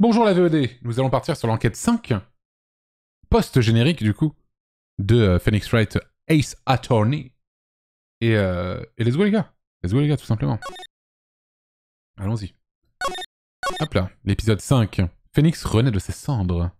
Bonjour la VOD, nous allons partir sur l'enquête 5, post-générique du coup, de euh, Phoenix Wright Ace Attorney. Et, euh, et let's go les gars, let's go les gars tout simplement. Allons-y. Hop là, l'épisode 5, Phoenix renaît de ses cendres.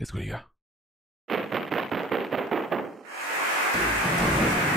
Let's go les gars.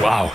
Waouh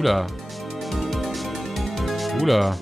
Oula. Oula.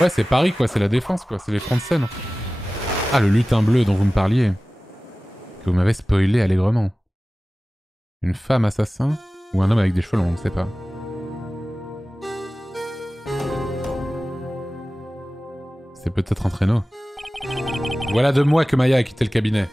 Ouais, c'est Paris, quoi. C'est la défense, quoi. C'est les fronts de scène. Ah, le lutin bleu dont vous me parliez. Que vous m'avez spoilé allègrement. Une femme assassin Ou un homme avec des cheveux longs, on ne sait pas. C'est peut-être un traîneau. Voilà deux mois que Maya a quitté le cabinet.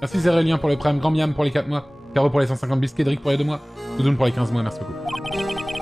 Merci Zérélien pour le prime, Grand Miam pour les 4 mois, Caro pour les 150 biscuits, Cédric pour les 2 mois, Doudoune pour les 15 mois, merci beaucoup.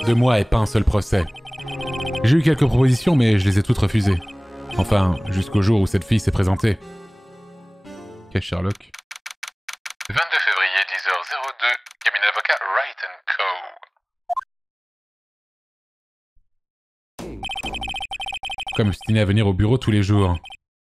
Deux mois et pas un seul procès. J'ai eu quelques propositions, mais je les ai toutes refusées. Enfin, jusqu'au jour où cette fille s'est présentée. Qu'est-ce Sherlock? 22 février, 10h02, cabinet avocat Wright Co. Comme je à venir au bureau tous les jours.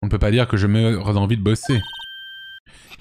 On ne peut pas dire que je meurs d'envie de bosser.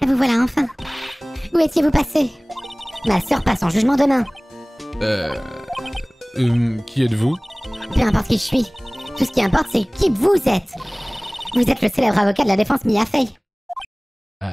Vous voilà enfin. Où étiez-vous passé? Ma sœur passe en jugement demain. Euh... Hum, qui êtes-vous? Peu importe qui je suis. Tout ce qui importe, c'est qui vous êtes. Vous êtes le célèbre avocat de la défense Mia Fey. Euh...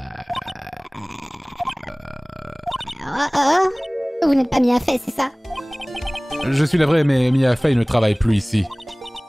Oh, oh, oh. Vous n'êtes pas Mia Fey, c'est ça? Je suis la vraie, mais Mia Fey ne travaille plus ici.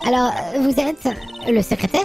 Alors, vous êtes le secrétaire?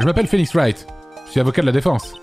Je m'appelle Phoenix Wright. Je suis avocat de la défense.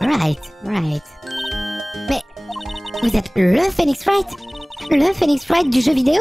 Right, right. Mais vous êtes le Phoenix Wright? Le Phoenix Wright du jeu vidéo?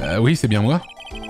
Euh, Oui, c'est bien moi.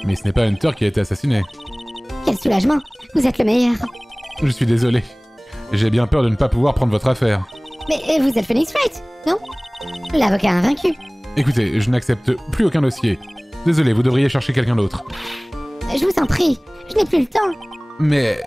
Mais ce n'est pas Hunter qui a été assassiné. Quel soulagement Vous êtes le meilleur. Je suis désolé. J'ai bien peur de ne pas pouvoir prendre votre affaire. Mais vous êtes Phoenix Wright, non? L'avocat invaincu. Écoutez, je n'accepte plus aucun dossier. Désolé, vous devriez chercher quelqu'un d'autre. Je vous en prie, je n'ai plus le temps. Mais...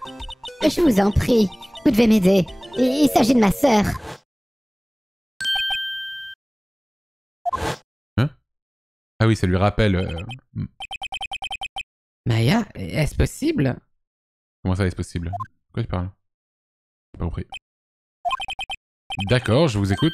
Je vous en prie, vous devez m'aider. Il s'agit de ma sœur. Hein? Ah oui, ça lui rappelle... Euh, Maya, est-ce possible? Comment ça est-ce possible? Quoi tu parles? Pas compris. D'accord, je vous écoute.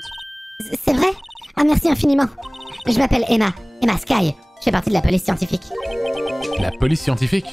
C'est vrai? Ah merci infiniment. Je m'appelle Emma. Emma Sky. Je fais partie de la police scientifique. La police scientifique?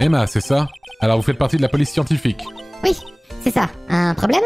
Emma, c'est ça? Alors vous faites partie de la police scientifique Oui, c'est ça. Un problème?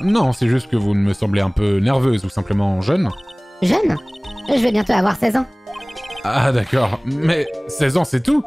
Non, c'est juste que vous me semblez un peu nerveuse ou simplement jeune. Jeune? Je vais bientôt avoir 16 ans. Ah d'accord, mais 16 ans c'est tout?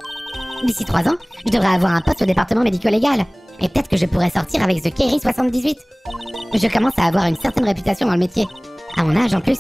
D'ici 3 ans, je devrais avoir un poste au département médico-légal. Et peut-être que je pourrais sortir avec The Kerry 78. Je commence à avoir une certaine réputation dans le métier. À mon âge en plus.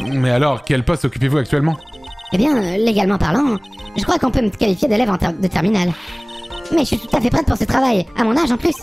Mais alors, quel poste occupez-vous actuellement? Eh bien, légalement parlant, je crois qu'on peut me qualifier d'élève en de terminale. Mais je suis tout à fait prête pour ce travail, à mon âge en plus.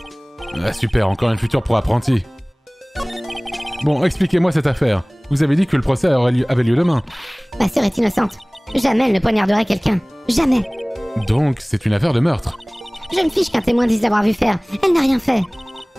Ah super, encore une future pour apprenti. Bon, expliquez-moi cette affaire. Vous avez dit que le procès avait lieu demain. Ma sœur est innocente. Jamais elle ne poignarderait quelqu'un. Jamais. Donc, c'est une affaire de meurtre. Je me fiche qu'un témoin dise l'avoir vu faire. Elle n'a rien fait.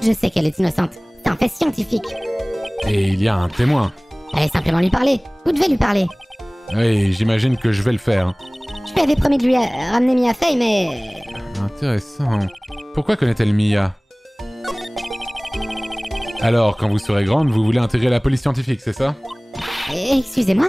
Je sais qu'elle est innocente. C'est un fait scientifique. Et il y a un témoin. Allez simplement lui parler. Vous devez lui parler. Oui, j'imagine que je vais le faire. Je lui avais promis de lui ramener Mia Fey, mais Intéressant. Pourquoi connaît-elle Mia? Alors, quand vous serez grande, vous voulez intégrer la police scientifique, c'est ça? Excusez-moi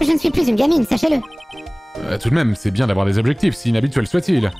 Je ne suis plus une gamine, sachez-le. Euh, tout de même, c'est bien d'avoir des objectifs, si inhabituels soient-ils.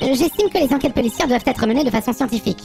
J'estime que les enquêtes policières doivent être menées de façon scientifique.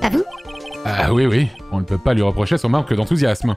Pas vous? Ah oui, oui. On ne peut pas lui reprocher son manque d'enthousiasme.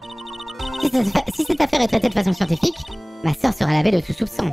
Si, cette affaire est traitée de façon scientifique, ma sœur sera lavée de tout soupçon.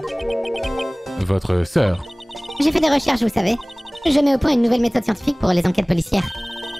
Votre sœur? J'ai fait des recherches, vous savez. Je mets au point une nouvelle méthode scientifique pour les enquêtes policières.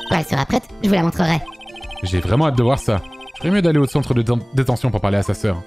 Quand elle sera prête, je vous la montrerai. J'ai vraiment hâte de voir ça. Je mieux d'aller au centre de détention pour parler à sa sœur.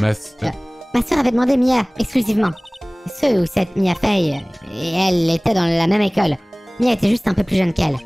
Ma sœur... Ma sœur avait demandé Mia, exclusivement. Ce ou cette Mia Fey, et elle était dans la même école. Mia était juste un peu plus jeune qu'elle.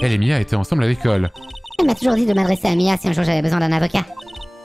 Elle et Mia étaient ensemble à l'école. Elle m'a toujours dit de m'adresser à Mia si un jour j'avais besoin d'un avocat.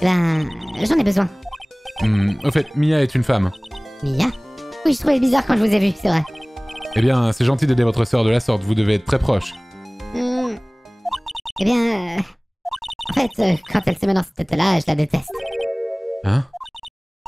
Ben, j'en ai besoin. Hmm, au fait, Mia est une femme. Mia? Oui, je trouvais bizarre quand je vous ai vu, c'est vrai. Eh bien, c'est gentil d'aider votre sœur de la sorte, vous devez être très proche. Hmm. Eh bien... euh, En fait, euh, quand elle se met dans cet état-là, je la déteste. Hein?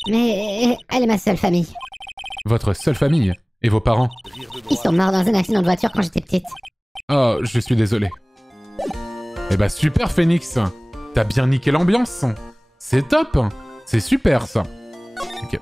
Mais euh, elle est ma seule famille. Votre seule famille? Et vos parents? Ils sont morts dans un accident de voiture quand j'étais petite. Oh, je suis désolé. Eh bah super Phoenix T'as bien niqué l'ambiance C'est top C'est super ça Ok.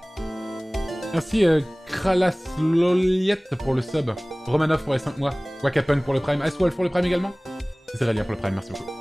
Merci euh, Kralasloliette pour le sub, Romanov pour les 5 mois, Wakapen pour le prime, Icewolf pour le prime également, Zerelien pour le prime, merci beaucoup. 22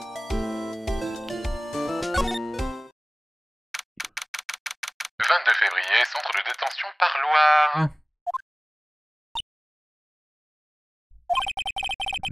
février, centre de détention par Loire.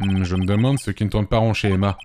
Hmm, je me demande ce qui ne tourne pas rond chez Emma.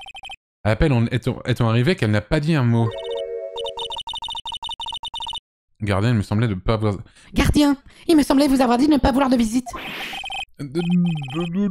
À peine étant arrivé qu'elle n'a pas dit un mot. Gardien, il me semblait de pas avoir... Gardien, il me semblait vous avoir dit de ne pas vouloir de visite. Désolé,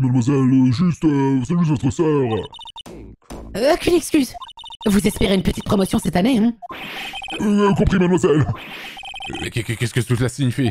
mademoiselle, juste, euh, c'est juste votre sœur. Euh, Aucune excuse. Vous espérez une petite promotion cette année, hein? Euh, compris, mademoiselle. Mais qu'est- qu'est-ce que tout cela signifie?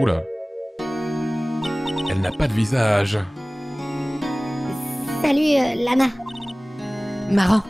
Oula. Elle n'a pas de visage. Salut, euh, Lana. Marrant.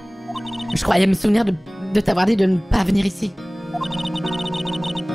Je croyais me souvenir de, de t'avoir dit de ne pas venir ici.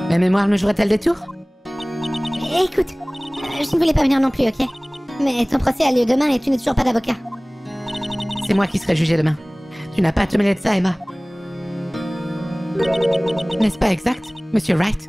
Ma mémoire me jouerait-elle des tours? Écoute, euh, je ne voulais pas venir non plus, ok? Mais ton procès a lieu demain et tu n'es toujours pas d'avocat. C'est moi qui serai jugé demain. Tu n'as pas à te mêler de ça, Emma. N'est-ce pas exact, Monsieur Wright?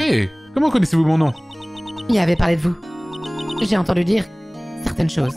Hé, comment connaissez-vous mon nom? Il avait parlé de vous. J'ai entendu dire certaines choses.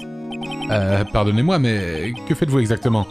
Euh, pardonnez-moi, mais que faites-vous exactement?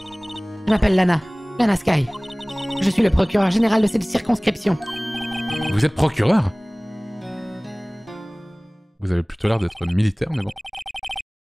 Je m'appelle Lana. Lana Sky. Je suis le procureur général de cette circonscription. Vous êtes procureur? Vous avez plutôt l'air d'être militaire, mais bon.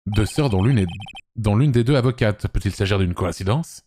Deux sœurs dont l'une est... dont l'une des deux avocates. Peut-il s'agir d'une coïncidence?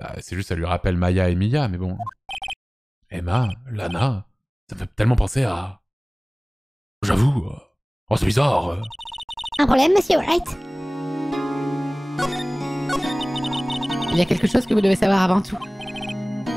Bah, C'est juste, ça lui rappelle Maya et Mia, mais bon. Emma, Lana, ça me fait tellement penser à... J'avoue... euh, Oh, c'est bizarre euh. Un problème, monsieur Wright? Il y a quelque chose que vous devez savoir avant tout.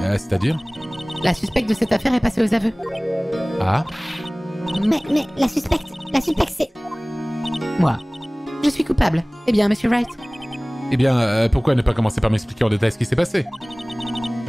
Euh, C'est-à-dire La suspecte de cette affaire est passée aux aveux. Ah Mais, mais, la suspecte, la suspecte, c'est... Moi. Je suis coupable. Eh bien, Monsieur Wright, Eh bien, euh, pourquoi ne pas commencer par m'expliquer en détail ce qui s'est passé?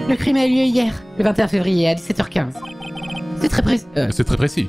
Le crime a eu lieu hier, le 21 février à 17h15. C'est très précis. euh, C'est très précis.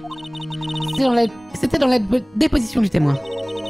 c'est dans la- C'était dans la déposition du témoin.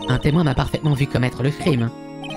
Un témoin m'a parfaitement vu commettre le crime.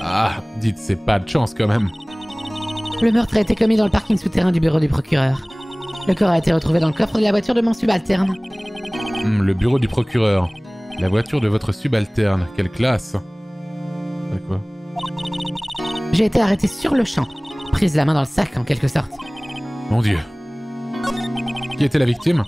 Ah, dites, c'est pas de chance quand même. Le meurtre a été commis dans le parking souterrain du bureau du procureur. Le corps a été retrouvé dans le coffre de la voiture de mon subalterne. Hmm, le bureau du procureur. La voiture de votre subalterne. Quelle classe C'est quoi J'ai été arrêté sur le champ, prise la main dans le sac en quelque sorte. Mon dieu. Qui était la victime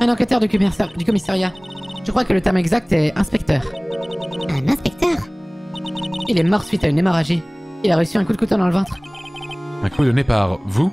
Un enquêteur du, du commissariat. Je crois que le terme exact est inspecteur. Un inspecteur? Il est mort suite à une hémorragie. Il a reçu un coup de couteau dans le ventre. Un coup donné par vous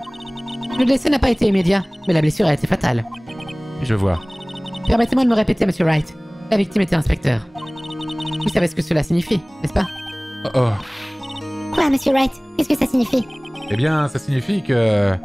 Le décès n'a pas été immédiat, mais la blessure a été fatale. Je vois. Permettez-moi de me répéter, monsieur Wright. La victime était inspecteur. Vous savez ce que cela signifie, n'est-ce pas? Oh, oh. Quoi, monsieur Wright? Qu'est-ce que ça signifie? Eh bien, ça signifie que...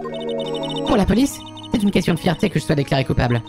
Pour la police, c'est une question de fierté que je sois déclaré coupable.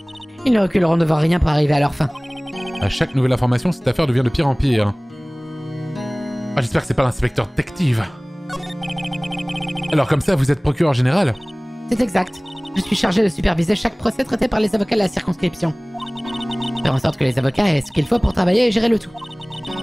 Ils ne reculeront devant rien pour arriver à leur fin. À chaque nouvelle information, cette affaire devient de pire en pire. Ah, j'espère que c'est pas l'inspecteur détective. Alors comme ça, vous êtes procureur général C'est exact. Je suis chargé de superviser chaque procès traité par les avocats de la circonscription. Faire en sorte que les avocats aient ce qu'il faut pour travailler et gérer le tout.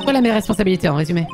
Voilà mes responsabilités en résumé.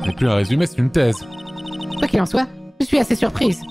Ce n'est plus un résumé, c'est une thèse. Quoi qu'il en soit, je suis assez surprise.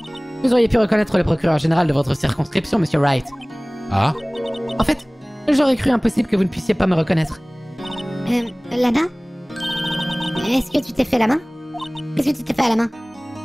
Vous auriez pu reconnaître le procureur général de votre circonscription, monsieur Wright. Ah En fait, j'aurais cru impossible que vous ne puissiez pas me reconnaître. Euh, Lana Est-ce que tu t'es fait la main? Qu'est-ce que tu t'es fait à la main?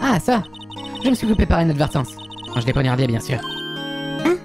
Ah, ça Je me suis coupé par inadvertance. Quand je l'ai poignardé, bien sûr. Hein?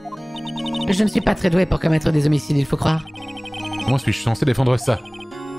Je ne suis pas très doué pour commettre des homicides, il faut croire. Comment suis-je censé défendre ça?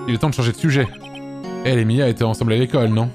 Il est temps de changer de sujet. Elle et Mia étaient ensemble à l'école, non?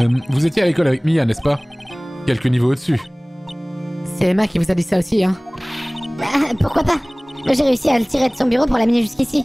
Euh, Vous étiez à l'école avec Mia, n'est-ce pas? Quelques niveaux au-dessus. C'est Emma qui vous a dit ça aussi, hein Bah, pourquoi pas? J'ai réussi à le tirer de son bureau pour l'amener jusqu'ici.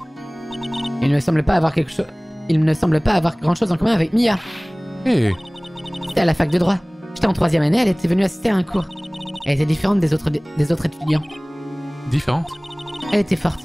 Il ne me semble pas avoir quelque chose... il ne semble pas avoir grand chose en commun avec Mia. Eh, À la fac de droit. J'étais en troisième année, elle était venue assister à un cours. Elle était différente des autres, des autres étudiants. différente? Elle était forte.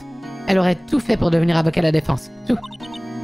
Elle aurait tout fait pour devenir avocat à la défense. Tout.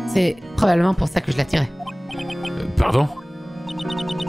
C'est probablement pour ça que je l'attirais. Euh, pardon?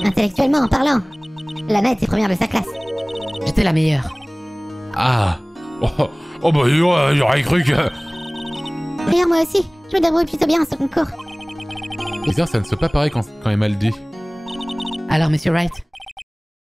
Intellectuellement en parlant, Lana était première de sa classe. J'étais la meilleure. Ah Oh, oh bah euh, j'aurais cru que... D'ailleurs, moi aussi, je me débrouille plutôt bien à ce concours. Bizarre, ça ne se pas pareil quand, quand est mal dit. Alors, monsieur Wright,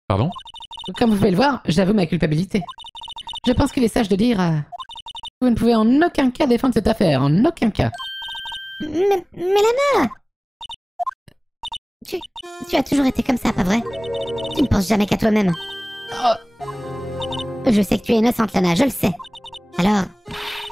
Pardon? Comme vous pouvez le voir, j'avoue ma culpabilité. Je pense qu'il est sage de dire... euh, vous ne pouvez en aucun cas défendre cette affaire, en aucun cas. Mais, mais Lana tu, tu as toujours été comme ça, pas vrai? Tu ne penses jamais qu'à toi-même. Je sais que tu es innocente, Lana, je le sais. Alors...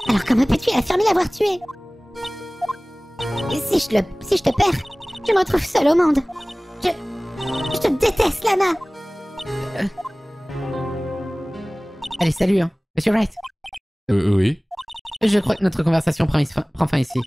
Alors comment peux-tu affirmer l'avoir tué si je, le, si je te perds, je me retrouve seule au monde. Je... Te déteste, Lana Allez, salut, hein. Monsieur Wright, Euh, oui. je crois que notre conversation prend fin ici.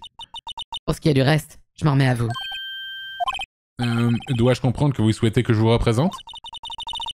Pour ce qui est du reste, je m'en remets à vous. Euh, Dois-je comprendre que vous souhaitez que je vous représente?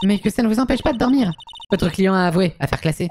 Mais que ça ne vous empêche pas de dormir. Votre client a avoué, à faire classer.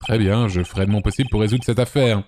Très bien, je ferai de mon possible pour résoudre cette affaire.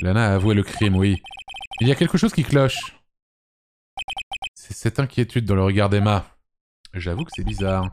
Lana a avoué le crime, oui. Il y a quelque chose qui cloche. C'est cette inquiétude dans le regard d'Emma. J'avoue que c'est bizarre.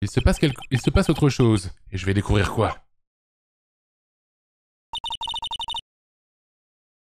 Il se passe quelque... Il se passe autre chose. Et je vais découvrir quoi?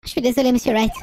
Je suis désolée, monsieur Wright.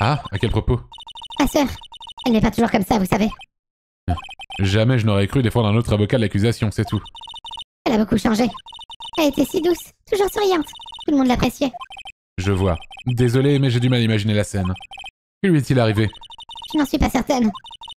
Ah, à quel propos? Ma sœur, elle n'est pas toujours comme ça, vous savez. Jamais je n'aurais cru défendre un autre avocat de l'accusation, c'est tout. Elle a beaucoup changé. Elle était si douce, toujours souriante. Tout le monde l'appréciait. Je vois. Désolé, mais j'ai du mal à imaginer la scène. Que lui est-il arrivé? Je n'en suis pas certaine.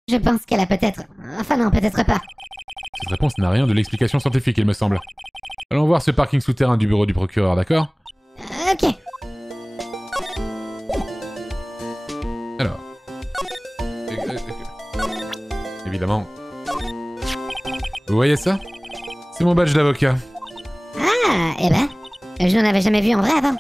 Je pense qu'elle a peut-être... Enfin non, peut-être pas. Cette réponse n'a rien de l'explication scientifique, il me semble. Allons voir ce parking souterrain du bureau du procureur, d'accord? Euh, Ok. Alors. Euh, euh, Évidemment. Vous voyez ça? C'est mon badge d'avocat. Ah, eh ben... Je n'en avais jamais vu en vrai avant.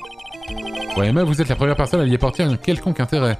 Ouais, Emma, vous êtes la première personne à y porter un quelconque intérêt.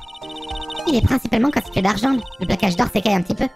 Il est principalement constitué d'argent. Le plaquage d'or s'écaille un petit peu.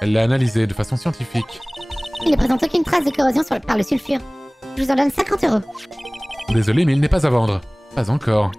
Elle l'a analysé de façon scientifique. Il ne présente aucune trace de corrosion sur le- par le sulfure. Je vous en donne 50 euros. Désolé, mais il n'est pas à vendre. Pas encore.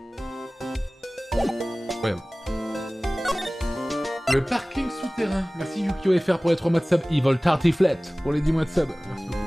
Le parking souterrain. Merci Yukio FR pour les 3 mois de sub. Evil Tartiflet pour les 10 mois de sub. Merci beaucoup.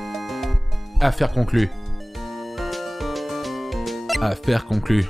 Affaire conclue. Affaire conclue.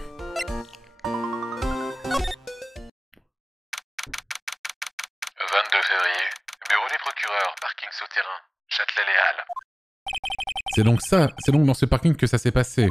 C'est donc ça, c'est donc dans ce parking que ça s'est passé.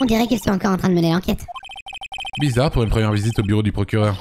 On dirait qu'ils sont encore en train de mener l'enquête. Bizarre pour une première visite au bureau du procureur.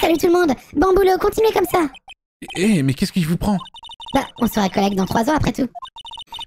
Salut tout le monde Bon boulot, continuez comme ça Eh, mais qu'est-ce qui vous prend? Bah, on sera collègues dans 3 ans après tout.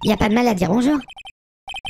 Y a pas de mal à dire bonjour.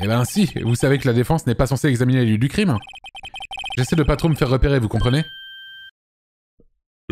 Eh ben si, vous savez que la défense n'est pas censée examiner les lieux du crime. J'essaie de pas trop me faire repérer, vous comprenez?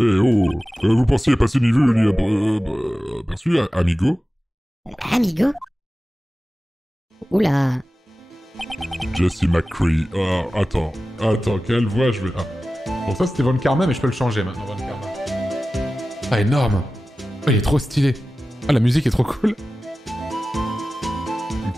Eh oh, euh, vous pensiez passer niveau il y a... euh, euh, aperçu, amigo? Amigo? Oula. Jesse McCree. Ah, attends, attends, quelle voix je vais... Ah, Bon, ça c'était Von Karma, mais je peux le changer maintenant, Von Karma. Ah, énorme Oh, il est trop stylé Ah, la musique est trop cool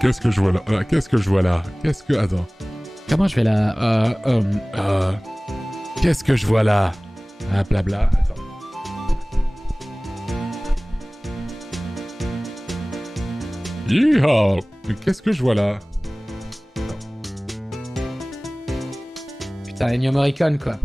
qu'est-ce que je vois là? Ah, Qu'est-ce que je vois là? Qu'est-ce que... Attends. Comment je vais là? Euh, euh, euh... Qu'est-ce que je vois là? Ah, blabla, attends. Yeehaw qu'est-ce que je vois là Putain, Ennio Morricone, quoi.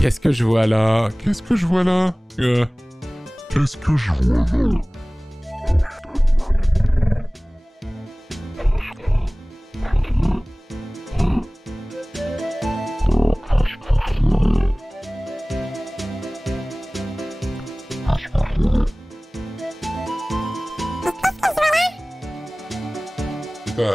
Qu'est-ce que je vois là Qu'est-ce que je vois là Euh, Qu'est-ce que je vois là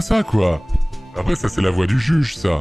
ça, quoi. Après, ça, c'est la voix du juge, ça.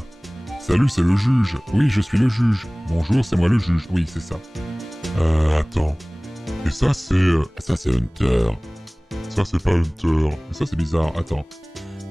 Salut, c'est le juge. Oui, je suis le juge. Bonjour, c'est moi le juge. Oui, c'est ça. Euh, attends. Et ça, c'est... euh, Ça, c'est Hunter. Ça, c'est pas Hunter. Mais ça, c'est bizarre. Attends.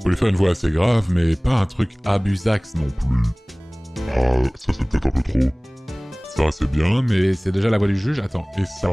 Faut lui faire une voix assez grave, mais pas un truc abusax non plus. Ah, ça c'est peut-être un peu trop. Ça c'est bien, mais c'est déjà la voix du juge. Attends, et ça?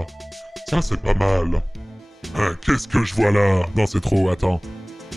Ça c'est pas mal. Ah, qu'est-ce que je vois là? Non, c'est trop, attends.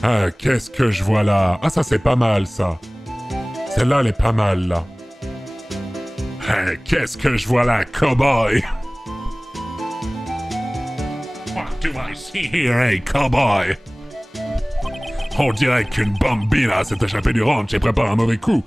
Ah, qu'est-ce que je vois là? Ah, ça c'est pas mal, ça. Celle-là, elle est pas mal, là. Ah, qu'est-ce que je vois là, cowboy What do I see here, hey, cowboy On dirait qu'une bambina s'est échappée du ranch et prépare un mauvais coup.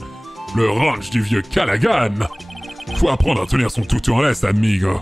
Le ranch du vieux Callaghan. Faut apprendre à tenir son toutou en laisse, amigo.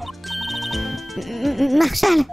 Marshall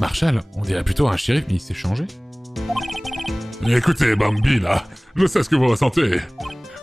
Marshall, on dirait plutôt un shérif, mais il s'est changé. Écoutez, Bambina, je sais ce que vous ressentez.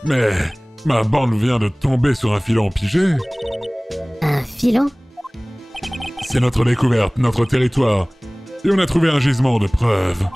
Mais ma bande vient de tomber sur un filon pigé. Un filon? C'est notre découverte, notre territoire. Et on a trouvé un gisement de preuves.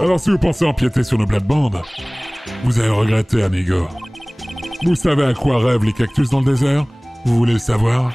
Alors si vous pensez empiéter sur nos plates-bandes, vous allez le regretter, amigo. Vous savez à quoi rêvent les cactus dans le désert? Vous voulez le savoir?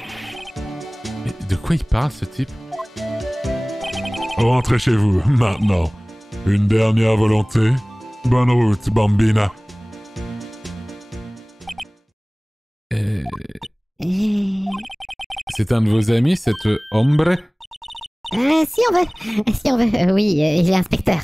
Mais de quoi il parle, ce type? Rentrez chez vous, maintenant. Une dernière volonté Bonne route, Bambina. Euh, C'est un de vos amis, cette hombre? Euh, Si on veut, si on veut, euh, oui, euh, il est inspecteur.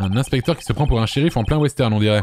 Un inspecteur qui se prend pour un shérif en plein western, on dirait.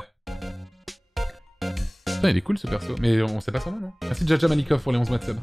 Putain, il est cool ce perso. Mais on sait pas son nom, non? Merci Jaja Malikov pour les 11 mois de sub.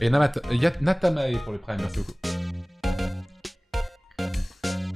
Et Namata... Yat- Natamae pour le prime, merci beaucoup.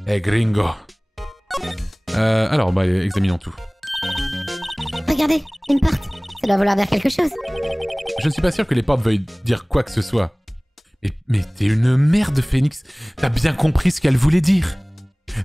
Eh, gringo. Euh, alors, bah, examinons tout. Regardez, une porte. Ça doit vouloir dire quelque chose. Je ne suis pas sûr que les portes veuillent dire quoi que ce soit. Mais, mais t'es une merde, Phoenix. T'as bien compris ce qu'elle voulait dire.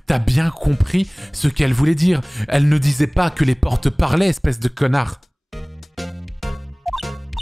T'as bien compris ce qu'elle voulait dire. Elle ne disait pas que les portes parlaient, espèce de connard.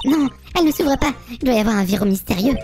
Non, elle ne s'ouvre pas. Il doit y avoir un virus mystérieux.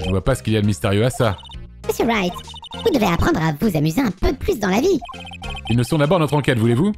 Je ne vois pas ce qu'il y a de mystérieux à ça. Monsieur Wright, vous devez apprendre à vous amuser un peu plus dans la vie. Ils ne sont d'abord notre enquête, voulez-vous?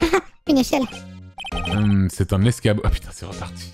Une échelle. Hum, C'est un escabeau. Ah putain, c'est reparti.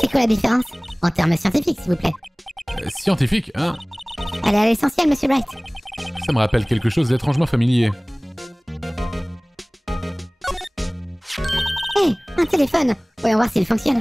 C'est quoi la différence? En termes scientifiques, s'il vous plaît. Euh, Scientifique, hein? Allez à l'essentiel, monsieur Wright. Ça me rappelle quelque chose d'étrangement familier. Hé, un téléphone. Voyons voir s'il fonctionne.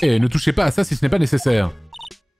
Eh, ne touchez pas à ça si ce n'est pas nécessaire.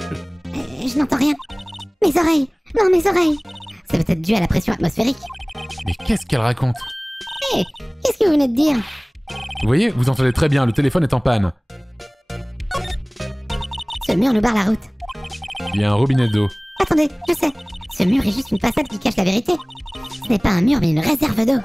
Je n'entends rien. Mes oreilles. Non, mes oreilles. C'est peut-être dû à la pression atmosphérique. Mais qu'est-ce qu'elle raconte? Qu'est-ce que vous venez de dire? Vous voyez, vous entendez très bien, le téléphone est en panne. Ce mur nous barre la route. Il y a un robinet d'eau. Attendez, je sais. Ce mur est juste une façade qui cache la vérité. Ce n'est pas un mur, mais une réserve d'eau.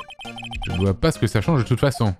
Je ne vois pas ce que ça change de toute façon.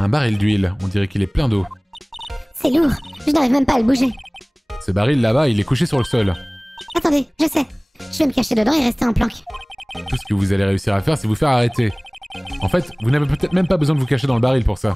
Un baril d'huile, on dirait qu'il est plein d'eau. C'est lourd. Je n'arrive même pas à le bouger. Ce baril là-bas, il est couché sur le sol. Attendez, je sais. Je vais me cacher dedans et rester en planque. Tout ce que vous allez réussir à faire, c'est vous faire arrêter. En fait, vous n'avez peut-être même pas besoin de vous cacher dans le baril pour ça.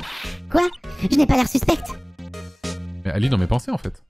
Quoi? Je n'ai pas l'air suspecte. Mais Ali dans mes pensées en fait.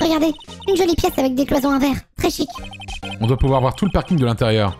Regardez, une jolie pièce avec des cloisons en verre. Très chic. On doit pouvoir voir tout le parking de l'intérieur.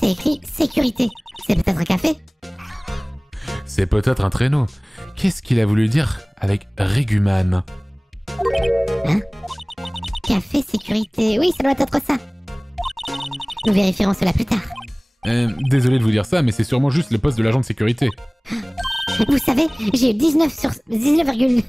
C'est écrit sécurité. C'est peut-être un café C'est peut-être un traîneau. Qu'est-ce qu'il a voulu dire avec régumane Café sécurité. Oui, ça doit être ça. Nous vérifierons cela plus tard. Euh, Désolé de vous dire ça, mais c'est sûrement juste le poste de l'agent de sécurité. Vous savez, j'ai eu 19 sur 19,19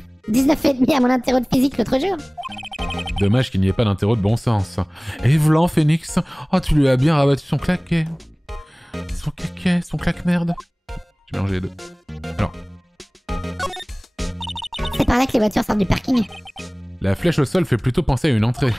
et demi à mon interro de physique l'autre jour. Dommage qu'il n'y ait pas d'interro de bon sens. Et Vlan, Phoenix Oh, tu lui as bien rabattu son claquet. Son caquet, son claque-merde. J'ai mélangé les deux. C'est par là que les voitures sortent du parking. La flèche au sol fait plutôt penser à une entrée.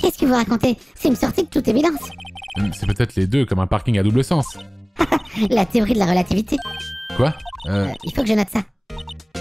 Qu'est-ce que vous racontez? C'est une sortie de toute évidence. Hum, C'est peut-être les deux comme un parking à double sens. La théorie de la relativité. Quoi? Euh, Euh, il faut que je note ça.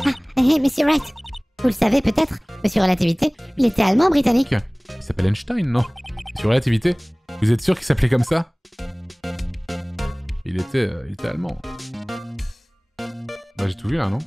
Ah, hé, Monsieur Wright. Vous le savez peut-être, Monsieur Relativité, il était allemand britannique. Il s'appelle Einstein, non? Sur relativité Vous êtes sûr qu'il s'appelait comme ça? Il était, euh, il était allemand. J'ai tout vu là, non?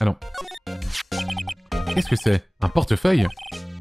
Ah non. Qu'est-ce que c'est? Un portefeuille?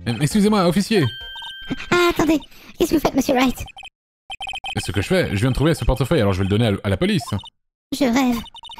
Euh, Excusez-moi, officier Ah, attendez, qu'est-ce que vous faites, Monsieur Wright? Ce que je fais, je viens de trouver ce portefeuille, alors je vais le donner à la police. Je rêve.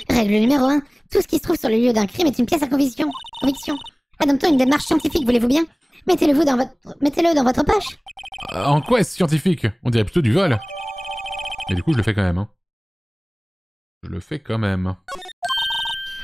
Règle numéro 1. Tout ce qui se trouve sur le lieu d'un crime est une pièce à conviction. Conviction. Adoptons une démarche scientifique, voulez-vous bien? Mettez-le dans votre... Mettez-le dans votre poche. Euh, En quoi est-ce scientifique? On dirait plutôt du vol. Mais du coup, je le fais quand même. Hein. Je le fais quand même.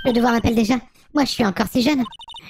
Le devoir m'appelle déjà. Moi, je suis encore si jeune.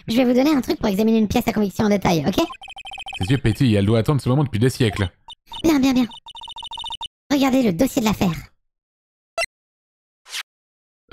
Je vais vous donner un truc pour examiner une pièce à conviction en détail, ok? Ses yeux pétillent, elle doit attendre ce moment depuis des siècles. Bien, bien, bien. Regardez le dossier de l'affaire.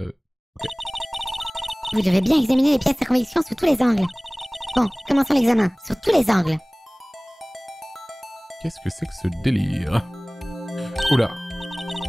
Euh, Vous devez bien examiner les pièces à conviction sous tous les angles. Bon, commençons l'examen, sur tous les angles. Qu'est-ce que c'est que ce délire? Oula.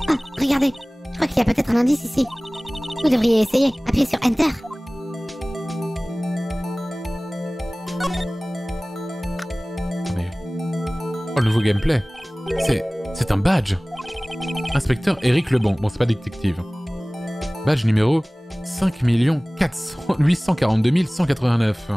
Ah, regardez, je crois qu'il y a peut-être un indice ici. Vous devriez essayer, appuyez sur Enter. Mais... Oh, le nouveau gameplay. C'est... C'est un badge. Inspecteur Eric Lebon. Bon, c'est pas détective. Badge numéro 5 400 842 189.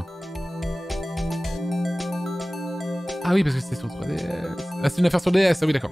Ah oui, parce que c'est sur 3DS. Ah, c'est une affaire sur DS. Ah oui, d'accord.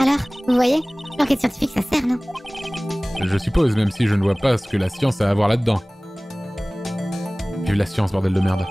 Alors, vous voyez? L'enquête scientifique, ça sert, non Je suppose, même si je ne vois pas ce que la science a à voir là-dedans. Vive la science, bordel de merde.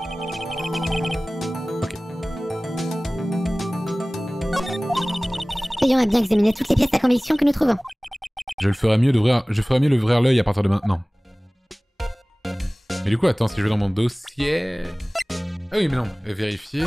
Ayons à bien examiner toutes les pièces à conviction que nous trouvons. Je le ferais mieux d'ouvrir, je ferais mieux d'ouvrir l'œil à partir de maintenant. Mais du coup, attends, si je vais dans mon dossier... Ah oui, mais non, vérifier...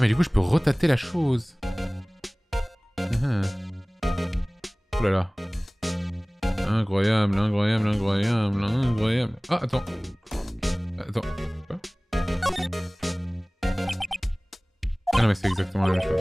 Mais du coup, je peux retater la chose. Ah. Oh là là. Incroyable, incroyable, incroyable, incroyable. Ah, attends. Attends. Quoi Ah non, mais c'est exactement la même chose.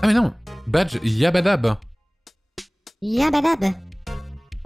Ah mais non Badge Yabadab Yabadab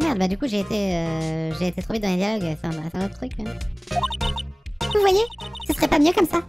Merde, bah du coup j'ai été... euh, j'ai été trop vite dans les dialogues, c'est un, autre truc. Vous voyez? Ce serait pas mieux comme ça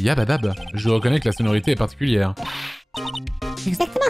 Yabadab Je reconnais que la sonorité est particulière. Exactement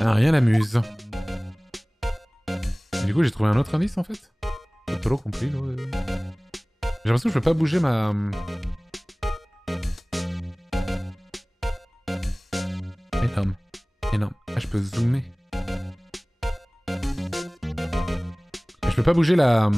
Ah, rien n'amuse. Du coup, j'ai trouvé un autre indice en fait J'ai pas trop compris. J'ai l'impression que je peux pas bouger ma. Énorme. Énorme. Ah, je peux zoomer. Je peux pas bouger la.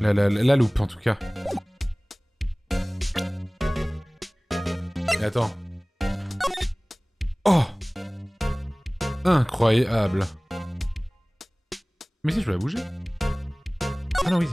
La, la, la loupe en tout cas. Attends. Oh Incroyable. Mais si, je peux la bouger. Ah non, oui.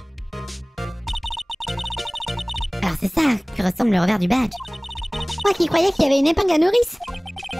Alors c'est ça que ressemble le revers du badge. Moi qui croyais qu'il y avait une épingle à nourrice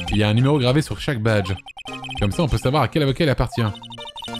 Il y a un numéro gravé sur chaque badge. Comme ça, on peut savoir à quel avocat il appartient.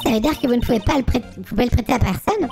Ça veut dire que vous ne pouvez pas le prêter, vous pouvez le prêter à personne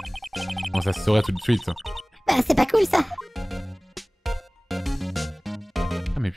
Bon, ça se saurait tout de suite. Bah c'est pas cool ça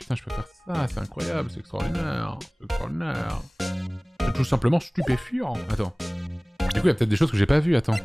putain, je peux faire ça, c'est incroyable, c'est extraordinaire, c'est extraordinaire. C'est tout simplement stupéfiant. Attends. Du coup, il y a peut-être des choses que j'ai pas vues, attends.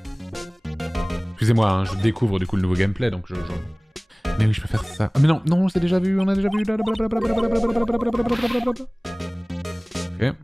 Excusez-moi, hein, je découvre du coup le nouveau gameplay, donc je... je- Mais oui, je peux faire ça. Ah mais non, non, c'est déjà vu, on a déjà vu. Ok.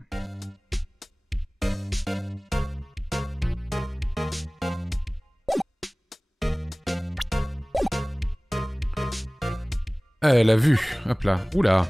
Elle a vu. Hop là. Oula.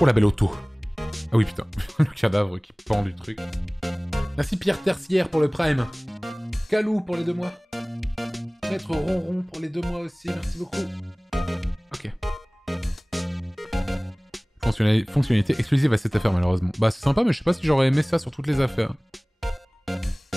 Oh la belle auto. Ah oui, putain. le cadavre qui pend du truc. Merci Pierre Tertiaire pour le prime. Calou pour les deux mois. Maître Ronron pour les deux mois aussi. Merci beaucoup. Ok. Fonctionnali- Fonctionnalité exclusive à cette affaire, malheureusement. Bah, c'est sympa, mais je sais pas si j'aurais aimé ça sur toutes les affaires.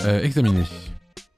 Euh, examiner.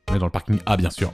On est dans le parking A, bien sûr.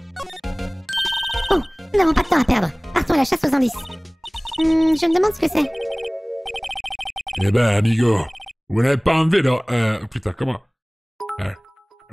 Nous n'avons pas de temps à perdre. Partons à la chasse aux indices. Hmm, je me demande ce que c'est. Eh ben, amigo, vous n'avez pas envie de... Euh, putain, comment... Euh,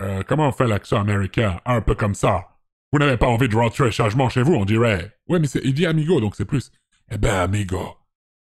euh, comment on fait l'accent américain Un peu comme ça? Vous n'avez pas envie de rentrer sagement chez vous, on dirait. Ouais, mais il dit amigo, donc c'est plus... Eh ben, amigo,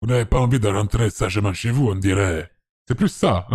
vous n'avez pas envie de rentrer sagement chez vous, on dirait. C'est plus ça.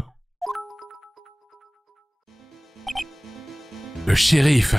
Le shérif.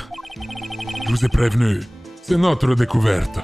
Je vous ai prévenu, c'est notre découverte.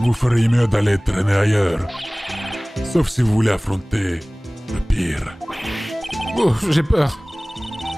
Vous feriez mieux d'aller traîner ailleurs. Sauf si vous voulez affronter le pire. Oh, j'ai peur.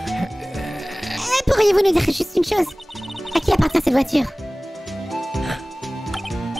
Eh, Pourriez-vous nous dire juste une chose? À qui appartient cette voiture?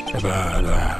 Eh ben là,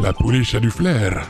La pouliche a du flair.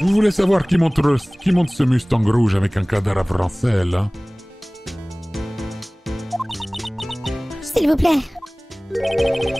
Vous voulez savoir qui monte, qui monte ce Mustang rouge avec un cadavre français, là S'il vous plaît.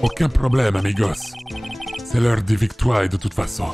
Aucun problème, amigos. C'est l'heure des victoires de toute façon.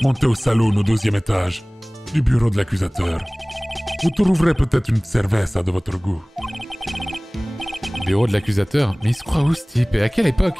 Montez au salon au deuxième étage, du bureau de l'accusateur. Vous trouverez peut-être une cerveza de votre goût. Bureau de l'accusateur Mais il se croit où ce type Et à quelle époque?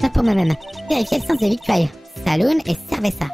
Pas pour moi-même. Vérifiez le sens des victoires. Saloon et cerveza.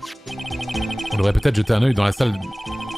On devrait peut-être jeter un œil dans la salle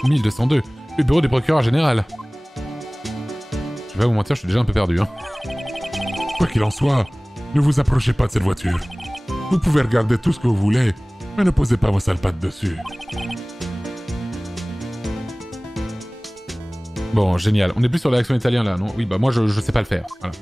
1202, le bureau du procureur général. Je vais pas vous mentir, je suis déjà un peu perdu. Hein. Quoi qu'il en soit, ne vous approchez pas de cette voiture. Vous pouvez regarder tout ce que vous voulez, mais ne posez pas vos sales pattes dessus. Bon, génial. On est plus sur l'action italien là, non? Oui, bah moi je, je sais pas le faire. Voilà.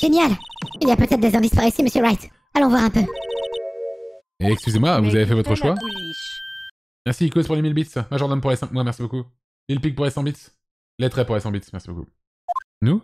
Génial. Il y a peut-être des indices par ici, monsieur Wright. Allons voir un peu. Et excusez-moi, vous avez fait votre choix Merci Icos pour les 1000 bits, Majordome pour les 5 mois, merci beaucoup. Lil Pig pour les 100 bits, Lettré pour les 100 bits, merci beaucoup. Nous?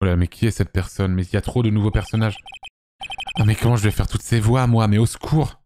Oh là, mais qui est cette personne? Mais il y a trop de nouveaux personnages. Ah mais comment je vais faire toutes ces voix, moi? Mais au secours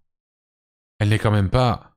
Elle n'est quand même pas...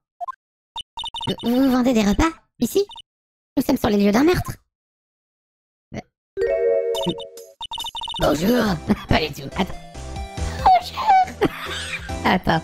Vous, vous vendez des repas Ici? Nous sommes sur les lieux d'un meurtre. Euh. Bonjour. Pas du tout. Attends. Bonjour. Attends.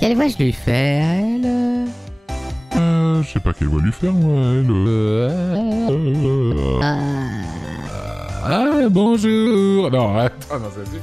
Quelle voix je Je lui fais à elle? Euh, je sais pas quelle voix lui faire, moi, elle. euh. Euh, Ah. Bonjour Non, attends, non, ça suffit.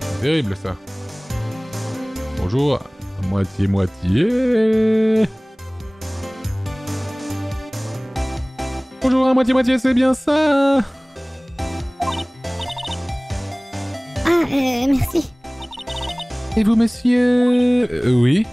C'est terrible, ça. Bonjour, moitié-moitié... Bonjour, à moitié-moitié, c'est bien ça Ah, euh, merci. Et vous, monsieur Euh, Oui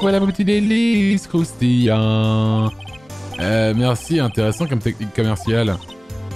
Voilà vos petits délices croustillants. Euh, merci, intéressant comme technique commerciale.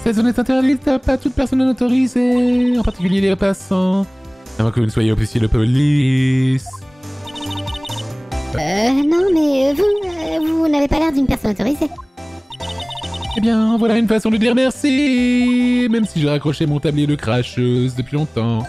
Cette zone est interdite à pas toute personne non autorisée, en particulier les passants. À moins que vous ne soyez officier de police. Euh, non, mais euh, vous, euh, vous n'avez pas l'air d'une personne autorisée. Eh bien, voilà une façon de dire merci Même si j'ai raccroché mon tablier de cracheuse depuis longtemps.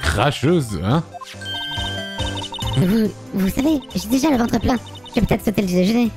Cracheuse, hein? Vous, vous savez, j'ai déjà le ventre plein. Je vais peut-être sauter le déjeuner.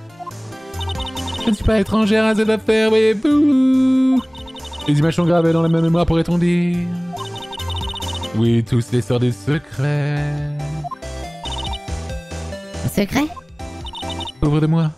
Je ne suis pas étrangère à cette affaire, voyez-vous Les images sont gravées dans la même mémoire, pourrait-on dire Oui, tous les sorts des secrets. Un secret Pauvre de moi.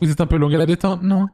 Vous êtes un peu longue à la détente, non?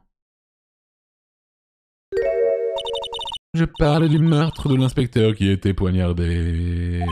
Je parle du meurtre de l'inspecteur qui a été poignardé.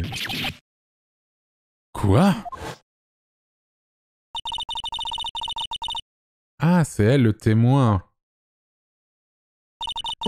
Quoi? Ah, c'est elle le témoin.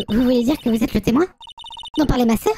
Vous voulez dire que vous êtes le témoin? Dont parlait ma sœur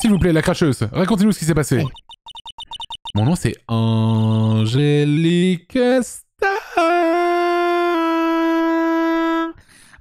S'il vous plaît, la cracheuse, racontez-nous ce qui s'est passé. Oui. Mon nom c'est Angélique Star.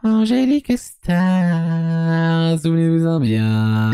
Angélique Star, souvenez-vous-en bien.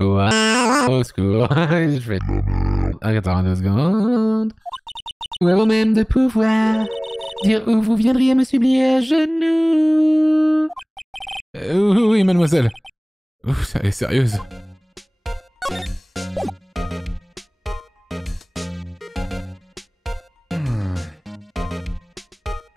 Ouah, au secours, je vais... Attends deux secondes. Ou avant même de pouvoir dire où vous viendriez me supplier à genoux. Euh, oui, oui, mademoiselle. Ouf, elle est sérieuse. Hmm.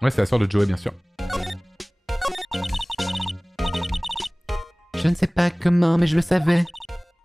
Ouais, c'est la soeur de Joey, bien sûr. Je ne sais pas comment, mais je le savais.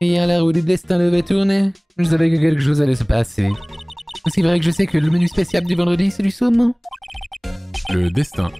Hier, la roue du destin devait tourner. Je savais que quelque chose allait se passer. C'est vrai que je sais que le menu spécial du vendredi, c'est du saumon. Le destin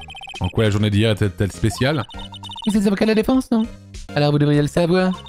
En quoi la journée d'hier était-elle spéciale? C'est les avocats de la défense, non? Alors vous devriez le savoir.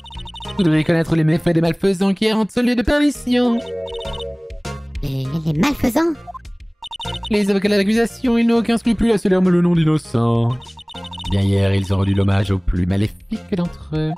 Vous devriez connaître les méfaits des malfaisants qui errent ce lieu de perdition. les, les malfaisants? Les avocats de l'accusation, ils n'ont aucun scrupule à se leur le nom d'innocent. Bien hier, ils ont rendu l'hommage aux plus maléfiques d'entre eux.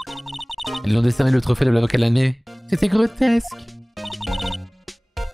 Ils ont décerné le trophée de l'avocat de l'année. C'était grotesque.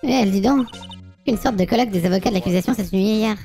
Eh, dis donc. Une sorte de colloque des avocats de l'accusation cette nuit hier.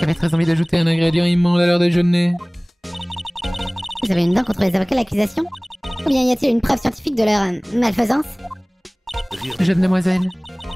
J'avais très envie d'ajouter un ingrédient immonde à leur déjeuner. Vous avez une dent contre les avocats de l'accusation? Ou bien y a-t-il une preuve scientifique de leur euh, malfaisance? Jeune demoiselle,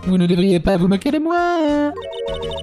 Vous ne devriez pas vous moquer de moi.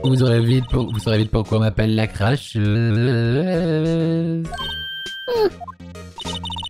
Vous aurez vite, pour... vous saurez vite pourquoi on m'appelle la cracheuse.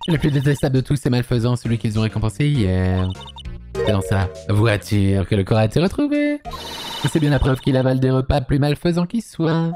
Le plus détestable de tous ces malfaisants, celui qu'ils ont récompensé hier. C'est dans sa voiture que le corps a été retrouvé. Et C'est bien la preuve qu'il avale des repas plus malfaisants qu'ils soient.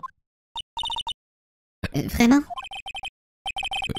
Euh, Vraiment?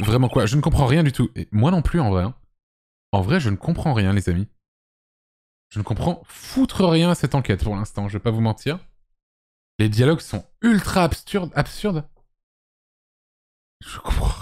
Vraiment quoi? Je ne comprends rien du tout. Et moi non plus en vrai. hein. En vrai, je ne comprends rien, les amis. Je ne comprends foutre rien à cette enquête pour l'instant, je vais pas vous mentir. Les dialogues sont ultra absurdes. absurdes. Je comprends rien.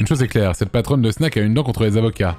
Une chose est claire, cette patronne de snack a une dent contre les avocats.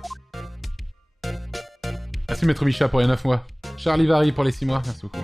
Merci Maître Micha pour les 9 mois. Charlie Vary pour les 6 mois, merci beaucoup.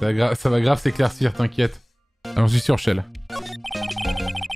Ça va, grave s'éclaircir, t'inquiète. Alors, je suis sûr, Shell.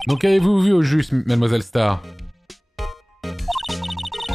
Donc, avez-vous vu au juste, Mademoiselle Star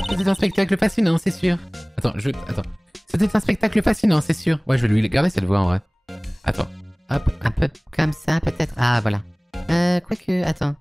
C'était un spectacle fascinant, c'est sûr. Attends, je... Attends. C'était un spectacle fascinant, c'est sûr. Ouais, je vais lui garder cette voix en vrai. Attends. Hop, un peu comme ça, peut-être. Ah, voilà. Euh, quoique, attends.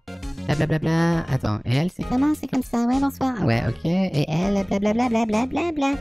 Blablabla. Attends, et elle, c'est... Comment c'est comme ça? Ouais, bonsoir. Ouais, ok. Et elle... Blablabla, blablabla.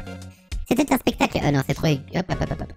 C'était un spectacle. Oh non, c'est trop. Hop, hop, hop, hop.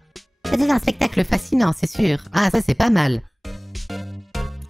C'était un spectacle. Fascinant, c'est sûr. Ah, ça, c'est pas mal.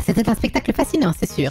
C'était un spectacle fascinant, c'est sûr.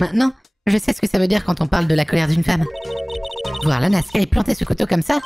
Maintenant, je sais ce que ça veut dire quand on parle de la colère d'une femme. Voir Lana Sky planter ce couteau comme ça.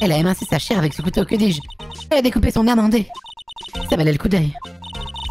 Elle a émincé sa chair avec ce couteau, que dis-je? Elle a découpé son dés. Ça valait le coup d'œil.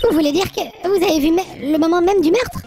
Vous voulez dire que vous avez vu le moment même du meurtre?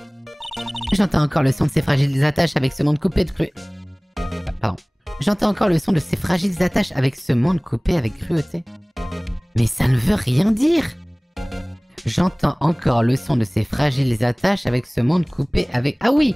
J'entends encore le son de ses fragiles attaches avec ce monde coupé de cru... Pardon. J'entends encore le son de ses fragiles attaches avec ce monde coupé avec cruauté. Mais ça ne veut rien dire J'entends encore le son de ses fragiles attaches avec ce monde coupé avec... Ah oui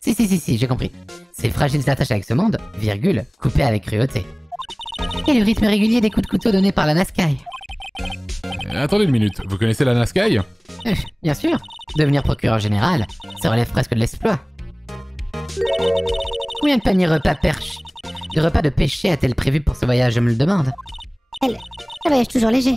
Si, si, si, si, j'ai compris. Ses fragiles attaches avec ce monde, virgule, coupé avec cruauté. Et le rythme régulier des coups de couteau donnés par la Naskai. Attendez une minute, vous connaissez la Sky? Euh, Bien sûr, devenir procureur général, ça relève presque de l'exploit. Combien de paniers repas perche De repas de pêcher a-t-elle prévu pour ce voyage, je me le demande Le voyage toujours léger.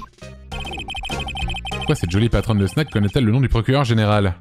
Pourquoi cette jolie patronne de snack connaît-elle le nom du procureur général?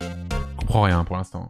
Je comprends rien pour l'instant.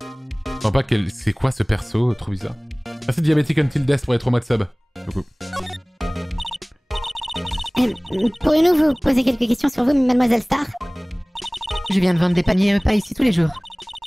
Je pas quel... c'est quoi ce perso, trop bizarre. Merci Diabetic Until Death pour les 3 mois de sub. Beaucoup. Euh, Pourriez-nous vous poser quelques questions sur vous, Mademoiselle Star Je viens de vendre des paniers repas ici tous les jours.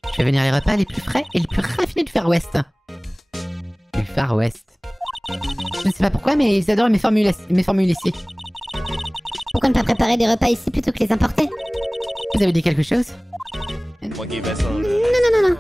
Je fais venir les repas les plus frais et les plus raffinés du Far West. Du Far West. Je ne sais pas pourquoi, mais ils adorent mes formules, mes formules ici. Pourquoi ne pas préparer des repas ici plutôt que les importer? Vous avez dit quelque chose? Le... Non, non, non.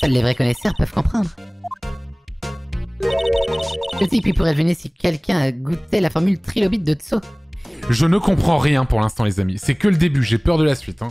Seuls les vrais connaisseurs peuvent comprendre. Type, il pourrait venir si quelqu'un a goûté la formule trilobite de Tso. Je ne comprends rien pour l'instant, les amis. C'est que le début, j'ai peur de la suite. Hein.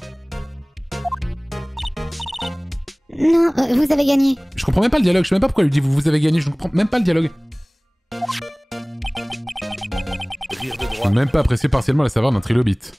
Non, euh, vous avez gagné. Je comprends même pas le dialogue, je sais même pas pourquoi il lui dit vous, vous avez gagné, je ne comprends même pas le dialogue. Je peux même pas apprécier partiellement la saveur d'un trilobite.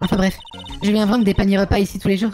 Enfin bref, je viens vendre des paniers repas ici tous les jours.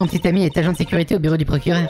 Mon petit ami est agent de sécurité au bureau du procureur.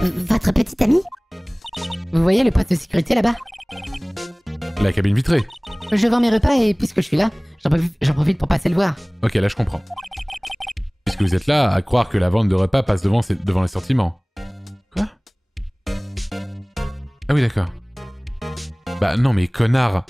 Votre petit ami Vous voyez le poste de sécurité là-bas La cabine vitrée. Je vends mes repas et puisque je suis là, j'en profite, pour passer le voir. Ok, là je comprends. Puisque vous êtes là, à croire que la vente de repas passe devant, les sentiments. Quoi? Ah oui, d'accord. Bah non, mais connard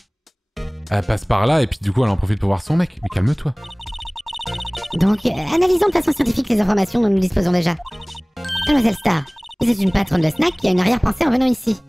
Elle passe par là et puis du coup elle en profite pour voir son mec. Mais calme-toi. Donc, euh, analysons de façon scientifique les informations dont nous disposons déjà. Mademoiselle Star, êtes une patronne de snack qui a une arrière-pensée en venant ici.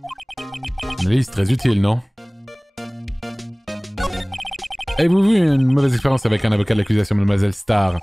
Analyse très utile, non Avez-vous vu une mauvaise expérience avec un avocat de l'accusation, mademoiselle Star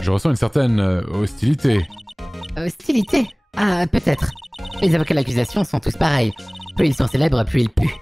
Je ressens une certaine euh, hostilité. Hostilité? Ah, peut-être. Les avocats de l'accusation sont tous pareils. Plus ils sont célèbres, plus ils puent.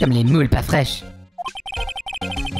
Comme les moules pas fraîches.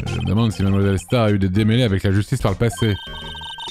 Je me demande si mademoiselle Star a eu des démêlés avec la justice par le passé.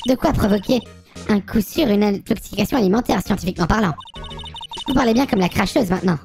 De quoi provoquer? Un coup sûr une intoxication alimentaire scientifiquement parlant. Vous parlez bien comme la cracheuse maintenant.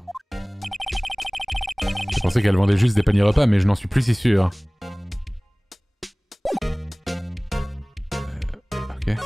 Je pensais qu'elle vendait juste des paniers repas, mais je n'en suis plus si sûr. Euh, ok.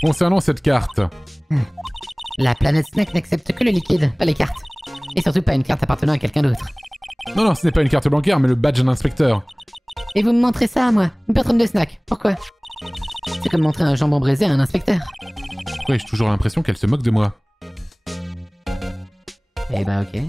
Concernant cette carte, La planète Snack n'accepte que le liquide, pas les cartes. Et surtout pas une carte appartenant à quelqu'un d'autre. non non, ce n'est pas une carte bancaire, mais le badge d'un inspecteur. Et vous me montrez ça à moi, une patronne de snack. Pourquoi? C'est comme montrer un jambon braisé à un inspecteur. Ouais, j'ai toujours l'impression qu'elle se moque de moi. Eh bah ok.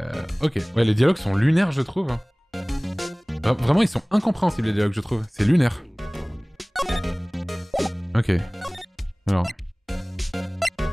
Euh, ok, ouais, les dialogues sont lunaires, je trouve. Vra- Vraiment, ils sont incompréhensibles, les dialogues, je trouve. C'est lunaire. Ok. Alors.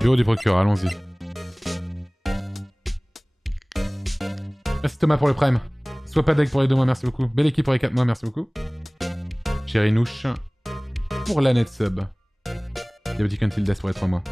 Bureau du procureur, allons-y. Merci Thomas pour le prime. Sois deg pour les deux mois, merci beaucoup. Belle équipe pour les quatre mois, merci beaucoup. Chérie Nouche pour la net sub. Diabotic Until Death pour les trois mois.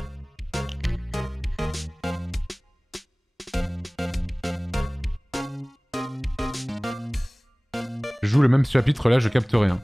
Je joue le même chapitre là, je capte rien.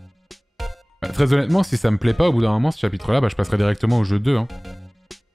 Bah, très honnêtement, si ça me plaît pas au bout d'un moment ce chapitre là, bah, je passerai directement au jeu 2. Hein.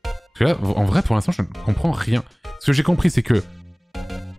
Parce que là, en vrai, pour l'instant, je ne comprends rien. Ce que j'ai compris, c'est que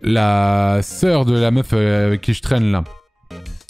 la sœur de la meuf euh, avec qui je traîne là,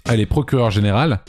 elle est procureure générale.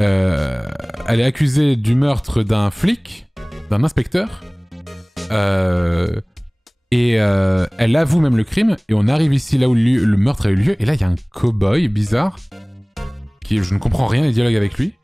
Euh, elle est accusée du meurtre d'un flic, d'un inspecteur. Euh, et elle avoue même le crime. Et on arrive ici là où le, meurtre a eu lieu. Et là, il y a un cow-boy bizarre. Qui, je ne comprends rien les dialogues avec lui.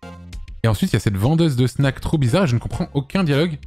Et ensuite, il y a cette vendeuse de snacks trop bizarre. Et je ne comprends aucun dialogue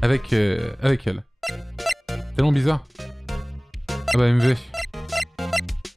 avec, avec elle. Tellement bizarre. Ah bah MV.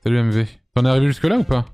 Salut MV. T'en es arrivé jusque là ou pas?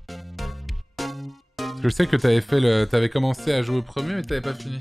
Parce que je sais que t'avais fait le... T'avais commencé à jouer au premier mais t'avais pas fini.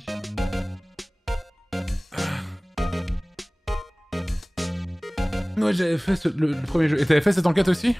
Ouais j'avais fait le, le premier jeu. Et t'avais fait cette enquête aussi?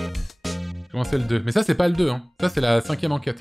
J'ai commencé le 2. Mais ça c'est pas le 2 hein. Ça c'est la cinquième enquête.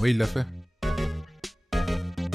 Oui il l'a fait.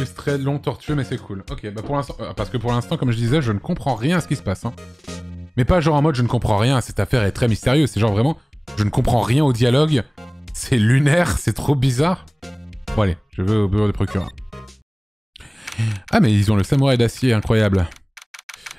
Très long, tortueux, mais c'est cool. Ok, bah pour l'instant, euh, parce que pour l'instant, comme je disais, je ne comprends rien à ce qui se passe. Hein. Mais pas genre en mode je ne comprends rien, cette affaire est très mystérieuse. C'est genre vraiment, je ne comprends rien au dialogue. C'est lunaire, c'est trop bizarre. Bon allez, je vais au bureau des procureurs. Ah mais ils ont le samouraï d'acier, incroyable.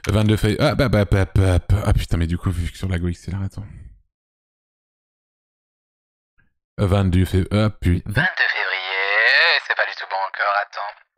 22 feuilles. Ah bah bah bah bah bah. Ah putain mais du coup vu que sur la Go XLR, attends. 22 février. Ah putain. 22 février, c'est pas du tout bon encore, attends.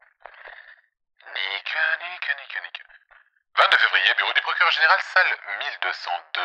22 février, bureau du procureur général, salle 1202.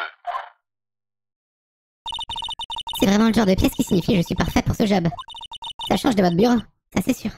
C'est vraiment le genre de pièce qui signifie je suis parfait pour ce job. Ça change de votre bureau, ça c'est sûr.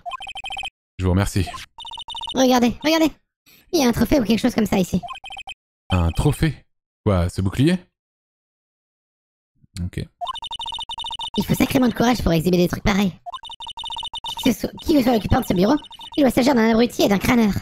Je vous remercie. Regardez, regardez. Il y a un trophée ou quelque chose comme ça ici. Un trophée? Quoi, ce bouclier? Ok. Il faut sacrément de courage pour exhiber des trucs pareils. Qui que soit, l'occupant de ce bureau, il doit s'agir d'un abruti et d'un crâneur.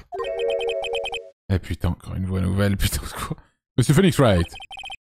Eh putain, encore une voix nouvelle, putain, au secours. Monsieur Phoenix Wright Ça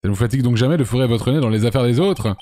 ne vous fatigue donc jamais de fourrer votre nez dans les affaires des autres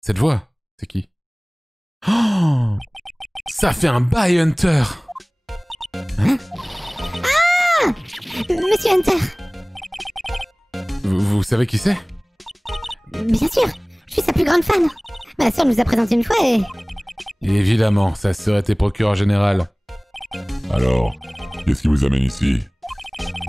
Cette voix, c'est qui Oh Ça fait un Buy Hunter Monsieur Hunter vous, vous savez qui c'est Bien sûr, je suis sa plus grande fan. Ma sœur nous a présenté une fois et... Évidemment, ça serait tes procureurs général. Alors, qu'est-ce qui vous amène ici?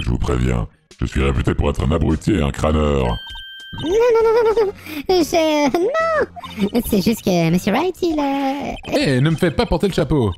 Je vous préviens, je suis réputé pour être un abruti et un crâneur. Non, non, non, non, non, euh, non C'est juste que Monsieur Wright, il... euh, Eh, ne me faites pas porter le chapeau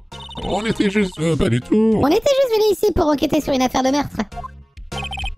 On était juste... euh, pas du tout. On était juste venu ici pour enquêter sur une affaire de meurtre.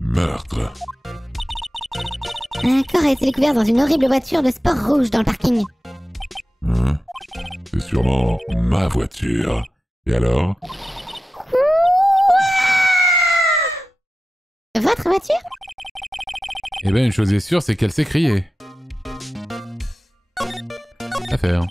Meurtre. Un corps a été découvert dans une horrible voiture de sport rouge dans le parking. Hein? C'est sûrement ma voiture. Et alors? Votre voiture? Eh ben, une chose est sûre, c'est qu'elle s'est criée. Affaire.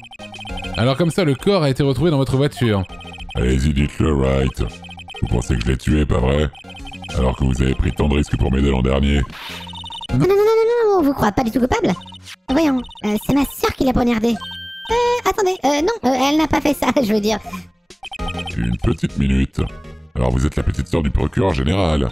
Alors comme ça, le corps a été retrouvé dans votre voiture. Allez-y, dites-le, Wright. Vous pensez que je l'ai tué, pas vrai? Alors que vous avez pris tant de risques pour m'aider l'an dernier. Non, non, non, non, non, non, on vous croit pas du tout coupable Voyons, euh, c'est ma sœur qui l'a poignardé. Euh, attendez, euh, non, euh, elle n'a pas fait ça, je veux dire. Une petite minute. Alors vous êtes la petite sœur du procureur général.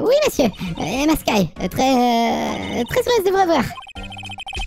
Oui, monsieur, euh, euh, très, euh, très heureuse de vous revoir.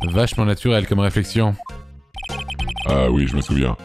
Vachement naturel comme réflexion. Ah oui, je me souviens.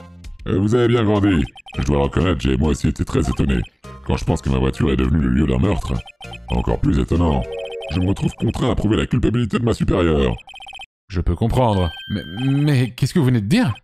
Euh, vous avez bien grandi. Je dois le reconnaître, j'ai moi aussi été très étonné. Quand je pense que ma voiture est devenue le lieu d'un meurtre. Encore plus étonnant. Je me retrouve contraint à prouver la culpabilité de ma supérieure. Je peux comprendre. Mais, mais qu'est-ce que vous venez de dire?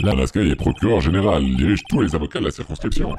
Lana Sky est procureur général, dirige tous les avocats de la circonscription.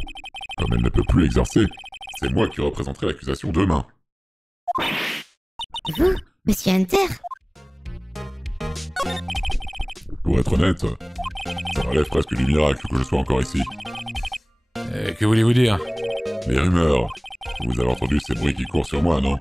Comme elle ne peut plus exercer, c'est moi qui représenterai l'accusation demain. Vous, monsieur Hunter? Pour être honnête, ça relève presque du miracle que je sois encore ici. Euh, que voulez-vous dire? Les rumeurs. Vous avez entendu ces bruits qui courent sur moi, non?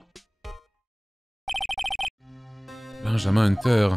Benjamin Hunter.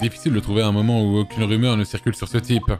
Difficile de trouver un moment où aucune rumeur ne circule sur ce type.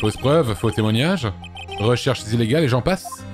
Fausse preuve, faux témoignage, recherches illégales et j'en passe.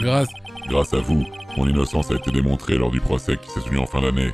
Grâce. Grâce à vous, mon innocence a été démontrée lors du procès qui s'est tenu en fin d'année.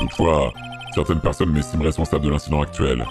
Toutefois, certaines personnes m'estiment responsable de l'incident actuel.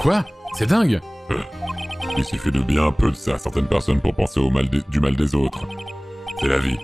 Quoi? C'est dingue Il suffit de bien peu de ça à certaines personnes pour penser au mal des- du mal des autres. C'est la vie.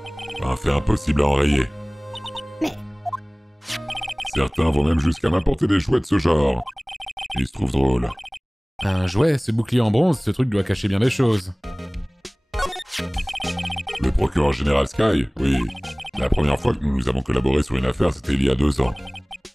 Un fait impossible à enrayer. Mais- Certains vont même jusqu'à m'apporter des jouets de ce genre. Il se trouve drôle. Un jouet, ce bouclier en bronze, ce truc doit cacher bien des choses. Le procureur général Sky, oui. La première fois que nous avons collaboré sur une affaire, c'était il y a deux ans.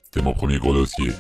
C'était mon premier gros dossier.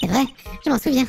C'est vrai, je m'en souviens.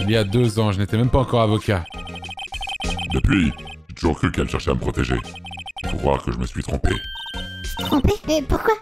Il y a deux ans, je n'étais même pas encore avocat. Depuis, j'ai toujours cru qu'elle cherchait à me protéger. Il faut croire que je me suis trompé. Trompé? Et pourquoi?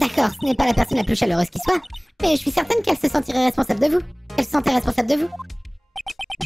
D'accord, ce n'est pas la personne la plus chaleureuse qui soit, mais je suis certaine qu'elle se sentirait responsable de vous. Elle se sentait responsable de vous.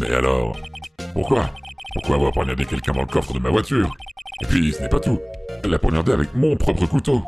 Mais alors, pourquoi? Pourquoi avoir poignardé quelqu'un dans le coffre de ma voiture? Et puis, ce n'est pas tout. Elle l'a poignardé avec mon propre couteau.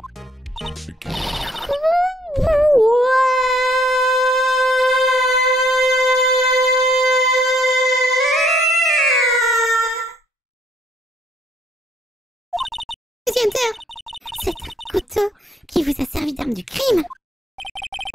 Qui vous a servi d'arme du crime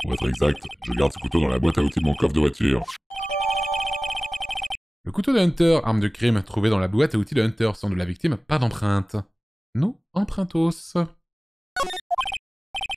Pour être exact, je garde ce couteau dans la boîte à outils de mon coffre de voiture. Le couteau de Hunter, arme de crime, trouvé dans la boîte à outils de Hunter, sans de la victime, pas d'empreinte. Non, empruntos.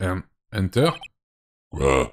Euh, Hunter? Quoi?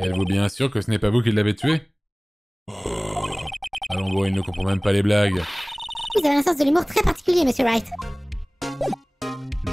Êtes-vous bien sûr que ce n'est pas vous qui l'avez tué Allons bon, il ne comprend même pas les blagues. Vous avez un sens de l'humour très particulier, Monsieur Wright.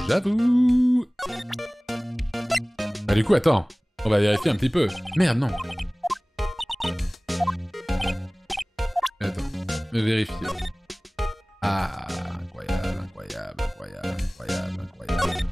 J'avoue Ah du coup, attends. On va vérifier un petit peu. Merde, non. Attends. Me vérifier. Ah, incroyable, incroyable, incroyable, incroyable, incroyable.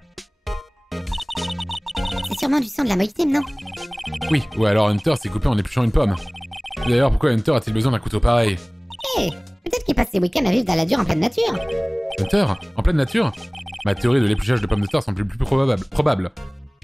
C'est sûrement du sang de la victime, non? Oui, ou alors Hunter s'est coupé en épluchant une pomme. D'ailleurs, pourquoi Hunter a-t-il besoin d'un couteau pareil? Eh, peut-être qu'il passe ses week-ends à vivre dans la dure en pleine nature. Hunter En pleine nature? Ma théorie de l'épluchage de pommes de terre semble plus, probable. probable.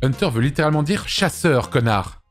Hunter veut littéralement dire chasseur, connard.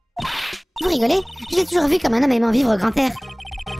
Vous rigolez? Je l'ai toujours vu comme un homme aimant vivre au grand air.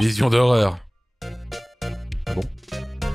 Vision d'horreur. Bon.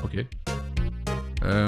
Ok. Euh...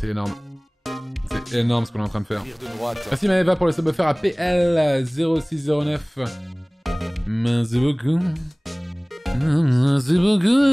C'est énorme. C'est énorme ce qu'on est en train de faire. Merci Maëva pour le sub offert à PL0609. Merci beaucoup. Merci beaucoup.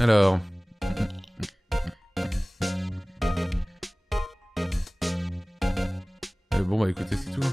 Alors. Euh, bon bah écoutez, c'est tout.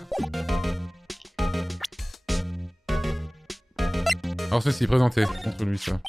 Alors ceci, présentez. Contre lui ça.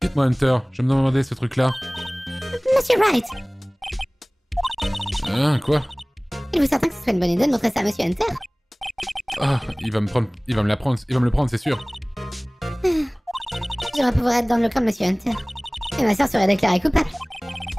Dites-moi Hunter, je me demandais ce truc là. Monsieur Wright Hein, quoi? Il vous certain que ce serait une bonne idée de montrer ça à Monsieur Hunter? Ah, il va me prendre, il va me la prendre, il va me le prendre, c'est sûr. J'aimerais pouvoir être dans le camp de Monsieur Hunter. Et ma soeur serait déclarée coupable.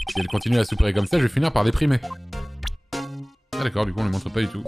Si elle continue à soupirer comme ça, je vais finir par déprimer. Ah d'accord, du coup on le montre pas du tout.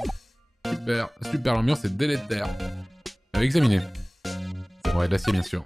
Super, super, l'ambiance est délétère. Euh, examiner. Ça pourrait être l'acier bien sûr.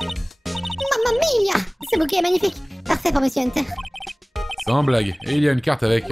Mamma mia Ce bouquet est magnifique Parfait pour Monsieur Hunter. Sans blague. Et il y a une carte avec.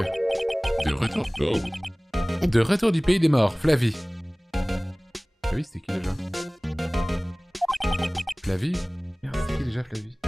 Des retours Oh, De retour du pays des morts, Flavie. Flavie, c'était qui déjà? Flavie? Merde, c'était qui déjà Flavie?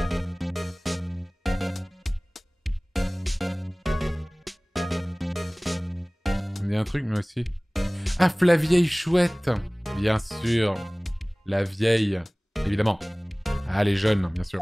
Un truc, moi aussi. Ah, Flavieille chouette Bien sûr. La vieille. Évidemment. Ah, les jeunes, bien sûr.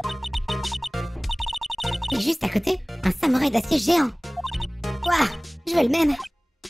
Et juste à côté, un samouraï d'acier géant. Ouah Je veux le même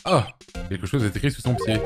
Oh Quelque chose est écrit sous son pied.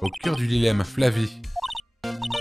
Au cœur du dilemme, Flavie.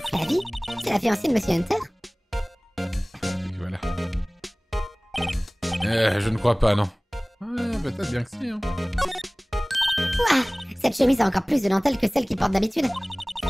Flavie? C'est la fiancée de Monsieur Hunter? Et voilà. Euh, je ne crois pas, non. Ouais, peut-être bien que si, hein. Ouah Cette chemise a encore plus de dentelle que celle qu'il porte d'habitude.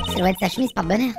Ça doit être sa chemise porte-bonheur.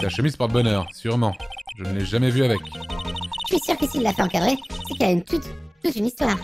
Sa chemise porte-bonheur, sûrement. Je ne l'ai jamais vue avec. Je suis sûr que s'il l'a fait encadrer, c'est qu'elle a une toute, toute une histoire.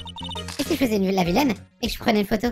Et si je faisais une, la vilaine et que je prenais une photo?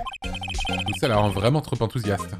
Tout ça la rend vraiment trop enthousiaste.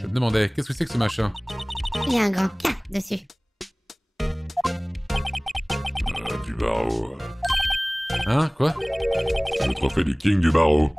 Je me demandais, qu'est-ce que c'est que ce machin? Il y a un grand K dessus. Euh, du barreau. Hein Quoi? Le trophée du King du barreau.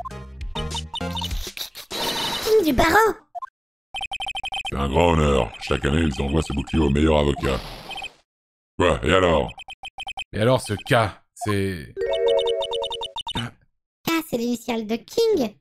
King du barreau C'est un grand honneur. Chaque année, ils envoient ce bouclier au meilleur avocat. Quoi Et alors? Et alors ce K, c'est... K, c'est l'initiale de King.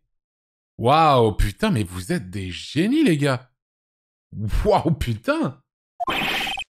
Waouh, putain, mais vous êtes des génies, les gars Waouh, putain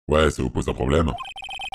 Ouais, ça vous pose un problème.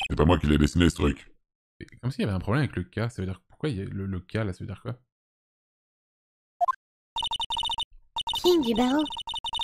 C'est pas moi qui l'ai dessiné, ce truc. Comme s'il y avait un problème avec le K, ça veut dire... Pourquoi il y a le, le K, là, ça veut dire quoi? King du barreau.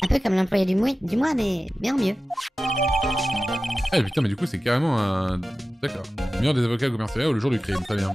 Un peu comme l'employé du, mois- du mois, mais, mais en mieux. Ah putain, mais du coup, c'est carrément un... D'accord. Meilleur des avocats commerciaux le jour du crime, très bien.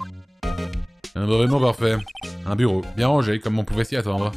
Un vraiment parfait. Un bureau, bien rangé, comme on pouvait s'y attendre.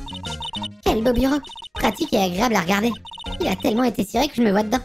Quel beau bureau. Pratique et agréable à regarder. Il a tellement été ciré que je me vois dedans.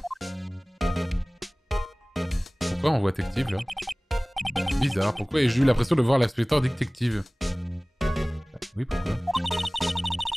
Pourquoi on voit détective, là? Bizarre, pourquoi ai-je eu l'impression de voir l'inspecteur détective Oui, pourquoi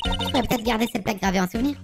Je pourrais peut-être garder cette plaque gravée en souvenir.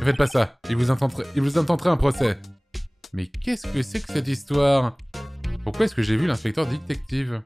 Ne faites pas ça, il vous, intenterait, il vous un procès. Mais qu'est-ce que c'est que cette histoire? Pourquoi est-ce que j'ai vu l'inspecteur détective?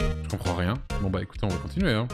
Je comprends rien. Bon bah écoutez, on va continuer, hein.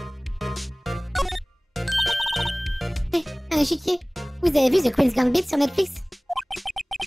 Un échiquier. Vous avez vu The Queen's Gambit sur Netflix?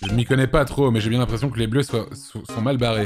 Je ne m'y connais pas trop, mais j'ai bien l'impression que les bleus soient- sont mal barrés.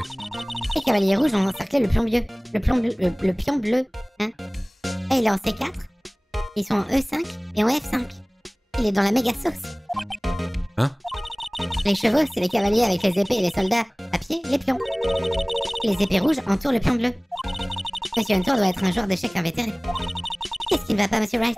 Les cavaliers rouges ont encerclé le pion bleu. Le pion bleu. Le, le pion bleu. Hein Et il est en C4. Ils sont en E5 et en F5. Il est dans la méga sauce. Hein? Les chevaux, c'est les cavaliers avec les épées et les soldats. À pied, les pions. Les épées rouges entourent le pion bleu. Monsieur Hunter doit être un joueur d'échecs invétéré. Qu'est-ce qui ne va pas, Monsieur Wright?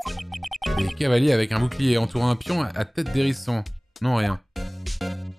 Des cavaliers avec un bouclier entourant un pion à tête d'hérisson. Non, rien.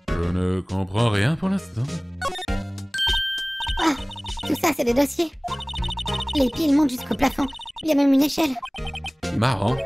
Je ne comprends rien pour l'instant. Tout ça, c'est des dossiers. Les piles montent jusqu'au plafond. Il y a même une échelle. Marrant.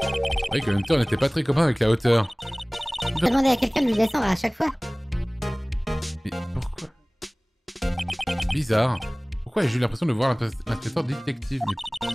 C'est vrai que Hunter n'était pas très copain avec la hauteur. Je demandais à quelqu'un de lui descendre à chaque fois. Mais pourquoi? Bizarre. Pourquoi ai-je eu l'impression de voir l'inspecteur détective Mais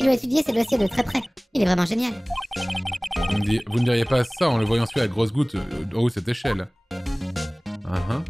Il doit étudier ces dossiers de très près. Il est vraiment génial. vous, me di- vous ne diriez pas ça en le voyant suivre à grosses gouttes euh, en haut de cette échelle. Ah ah.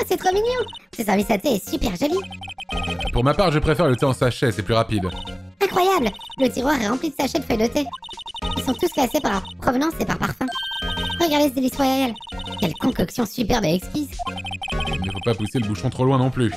Ah, c'est trop mignon Ce service à thé est super joli. Pour ma part, je préfère le thé en sachet, c'est plus rapide. Incroyable Le tiroir est rempli de sachets de feuilles de thé. Ils sont tous classés par provenance et par parfum. Regardez ce délice royal. Quelle concoction superbe et exquise. Il ne faut pas pousser le bouchon trop loin non plus.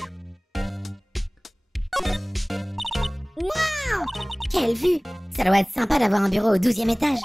Quelle vue Ça doit être sympa d'avoir un bureau au 12e étage.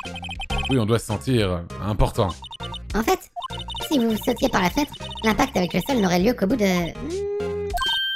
Oui, on doit se sentir important. En fait, si vous sautiez par la fenêtre, l'impact avec le sol n'aurait lieu qu'au bout de... Hmm,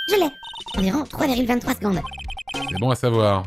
Je l'ai Environ 3,23 secondes. C'est bon à savoir.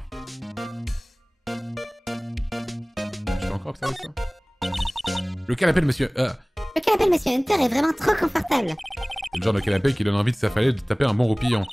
Je peux encore observer ça Le canapé de monsieur... euh, Le canapé de Monsieur Hunter est vraiment trop confortable. c'est le genre de canapé qui donne envie de s'affaler de taper un bon roupillon.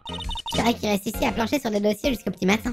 Je dirais qu'il reste ici à plancher sur des dossiers jusqu'au petit matin.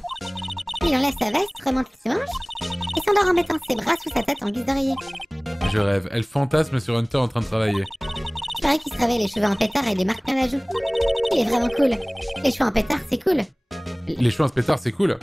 Il enlève sa veste, remonte ses manches, et s'endort en mettant ses bras sous sa tête en guise d'oreiller. Je rêve. Elle fantasme sur Hunter en train de travailler. Je parie qu'il se réveille les cheveux en pétard et des marques plein la joue. Il est vraiment cool. Les cheveux en pétard, c'est cool. Les cheveux en pétard, c'est cool.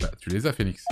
Bah, tu les as, Phoenix.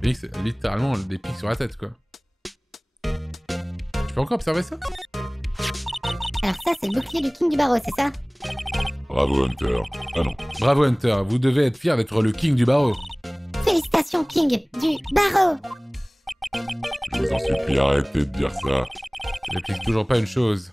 Phoenix, littéralement des pics sur la tête, quoi. Tu peux encore observer ça? Alors ça, c'est le bouclier du King du barreau, c'est ça? Bravo, Hunter. Ah non. Bravo, Hunter. Vous devez être fier d'être le king du barreau. Félicitations, King du barreau Je vous en supplie, arrêtez de dire ça. Je n'explique toujours pas une chose.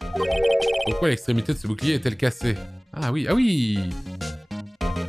Pourquoi l'extrémité de ce bouclier est-elle cassée? Ah oui, ah oui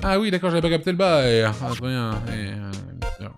Ah oui, d'accord, j'avais pas capté le bail. Ah, très bien. Et, euh, bien sûr.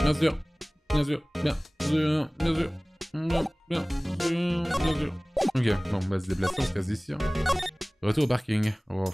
Bien sûr. Bien sûr. Bien sûr. Bien sûr. Bien, sûr. Bien sûr. Ok, bon, on va se déplacer, on se casse d'ici. hein. Retour au parking. Oh.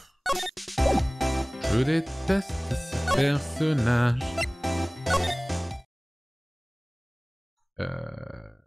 Je déteste ce personnage. Euh...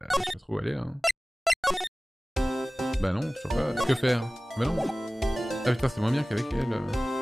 Je sais pas trop où aller, hein. Bah non, je sais pas. Que faire? Bah non. Ah putain, c'est moins bien qu'avec elle. euh.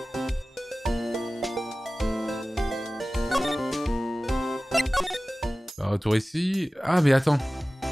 retour ici. Ah, mais attends.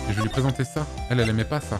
Je vais lui présenter ça. Elle, elle aimait pas ça.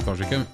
Attends, j'ai quand même...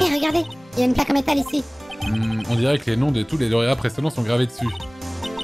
Hé, regardez, il y a une plaque en métal ici. Hmm, on dirait que les noms de tous les lauréats précédents sont gravés dessus.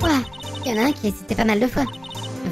Ouah, il y en a un qui est cité pas mal de fois.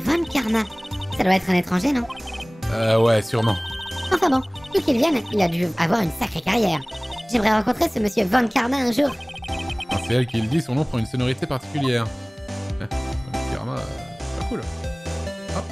Von Karma. Ça doit être un étranger, non? Euh, ouais, sûrement. Enfin bon, d'où qu'il vienne, il a dû avoir une sacrée carrière. J'aimerais rencontrer ce monsieur Von Karma un jour. Quand c'est elle qui le dit, son nom prend une sonorité particulière. Comme Karma, euh, c'est pas cool. Hop.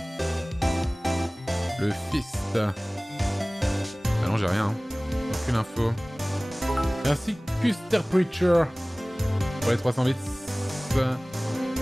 Le fist. Ah non, j'ai rien. hein. Aucune info. Merci, Custer Preacher. Pour les 300 bits.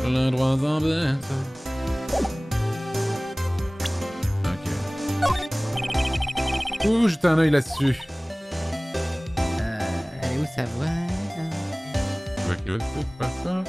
Le droit en bête. Ok. Ouh, jetez un œil là-dessus? Euh, elle est où sa voix? Là c'est pas ça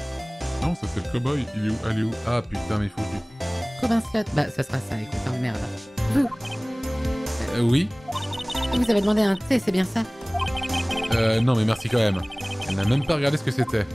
Non, ça c'est le cowboy. Il est où? Elle est où? Ah putain, mais il faut que je- Robin Scott Bah, ça sera ça, écoute, hein, merde. Euh, oui Vous avez demandé un thé, c'est bien ça? Euh, non, mais merci quand même. Elle n'a même pas regardé ce que c'était.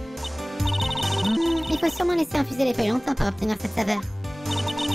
Il faut sûrement laisser infuser les feuilles longtemps pour obtenir cette saveur.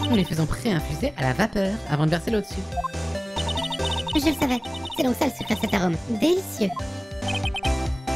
Nous les faisons pré-infuser à la vapeur avant de verser l'eau dessus. Je le savais. C'est donc ça le secret de cet arôme. Délicieux.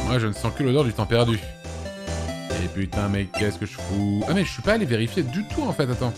Moi, je ne sens que l'odeur du temps perdu. Et putain, mais qu'est-ce que je fous? Ah, mais je suis pas allé vérifier du tout en fait, attends.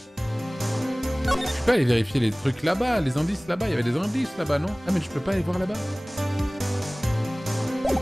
Je suis pas allé vérifier les trucs là-bas, les indices là-bas. Il y avait des indices là-bas, non? Ah, mais je peux pas aller voir là-bas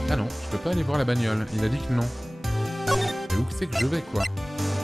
Ah non, je peux pas aller voir la bagnole. Il a dit que non. Et où c'est que je vais, quoi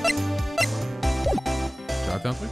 J'ai raté un truc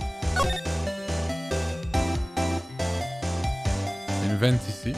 une vente ici.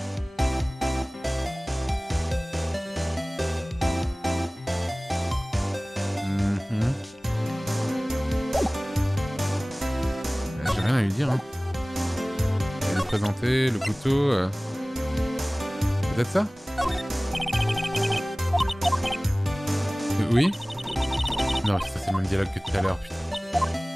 Mhm. Euh, J'ai rien à lui dire. Hein. Lui présenter le couteau. euh. Peut-être ça Oui Non, ça c'est le même dialogue que tout à l'heure, putain.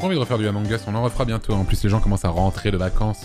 J'ai envie de refaire du Among Us, on en refera bientôt. En plus, les gens commencent à rentrer de vacances.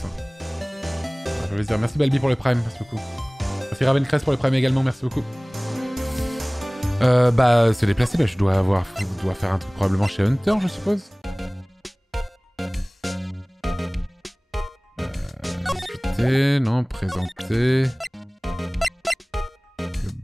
Je vais dire merci Balbi pour le Prime, merci beaucoup. Merci Ravencrest pour le Prime également, merci beaucoup. Euh, bah, se déplacer, bah, je dois avoir, dois faire un truc probablement chez Hunter, je suppose. Euh, discuter, non, présenter.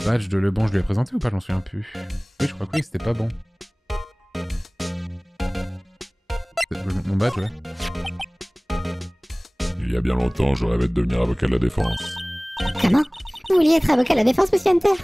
Le badge de Lebon, je lui ai présenté ou pas Je m'en souviens plus. Oui, je crois que oui, c'était pas bon. C'est Mon badge, ouais. Il y a bien longtemps, je rêvais de devenir avocat de la défense. Comment Vous vouliez être avocat de la défense, monsieur Hunter?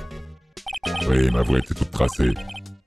Oui, ma voix était toute tracée,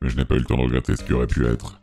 mais je n'ai pas eu le temps de regretter ce qui aurait pu être.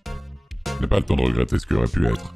Je n'ai pas le temps de regretter ce qui aurait pu être.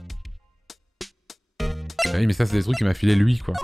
Ah Oui, mais ça, c'est des trucs qu'il m'a filé lui, quoi.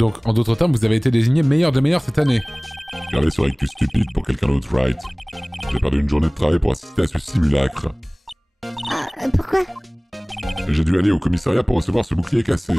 Donc, en d'autres termes, vous avez été désigné meilleur de meilleur cette année. Gardez ce rectus stupide pour quelqu'un d'autre, right? J'ai perdu une journée de travail pour assister à ce simulacre. Ah, euh, pourquoi? J'ai dû aller au commissariat pour recevoir ce bouclier cassé.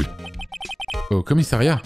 Au commissariat?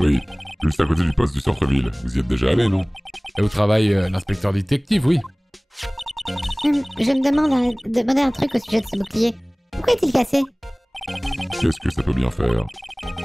Oui, juste à côté du poste du centre-ville. Vous y êtes déjà allé, non? Là où travaille euh, l'inspecteur détective, oui. Hum, Je me demande un, demander un truc au sujet de ce bouclier. Pourquoi est-il cassé? Qu'est-ce que ça peut bien faire?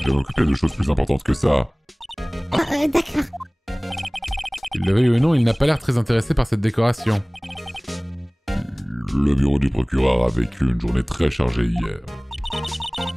Je vais m'occuper de choses plus importantes que ça. Ah, euh, d'accord. Qu'il le veuille ou non, il n'a pas l'air très intéressé par cette décoration. Le bureau du procureur a vécu une journée très chargée hier.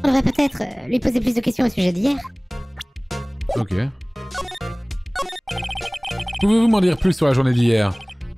On devrait peut-être euh, lui poser plus de questions au sujet d'hier. Ok. Pouvez-vous m'en dire plus sur la journée d'hier?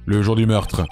Le jour du meurtre.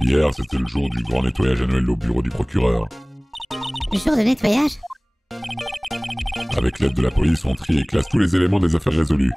Hier, c'était le jour du grand nettoyage annuel au bureau du procureur. Jour de nettoyage? Avec l'aide de la police, on trie et classe tous les éléments des affaires résolues.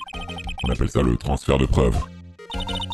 On appelle ça le transfert de preuves.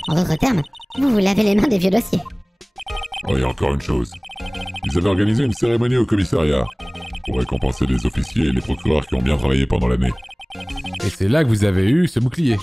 En d'autres termes, vous vous lavez les mains des vieux dossiers. Oh, et encore une chose. Ils avaient organisé une cérémonie au commissariat pour récompenser les officiers et les procureurs qui ont bien travaillé pendant l'année. Et c'est là que vous avez eu ce bouclier.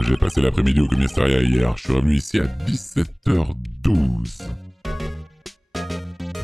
J'ai passé l'après-midi au commissariat hier. Je suis revenu ici à 17h12.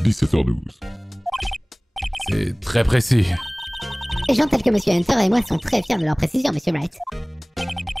17h12. C'est très précis. Les gens tels que monsieur Hunter et moi sont très fiers de leur précision, monsieur Wright.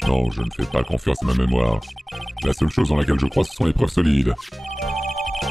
Non, je ne fais pas confiance à ma mémoire. La seule chose dans laquelle je crois, ce sont les preuves solides.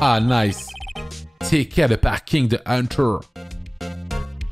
Ah, nice. Ticket de parking de Hunter.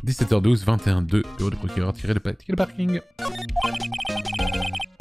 17h12, 21-2, bureau du procureur tiré de pa- ticket de parking.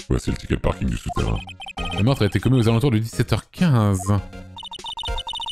Voici le ticket de parking du souterrain. Le meurtre a été commis aux alentours de 17h15.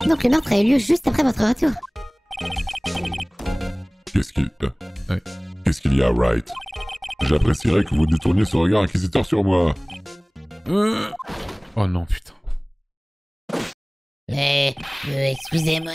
Donc le meurtre a eu lieu juste après votre retour. Qu'est-ce qu'il... euh, Ouais. Qu'est-ce qu'il y a, Wright J'apprécierais que vous détourniez ce regard inquisiteur sur moi. Oh non, putain. Excusez-moi.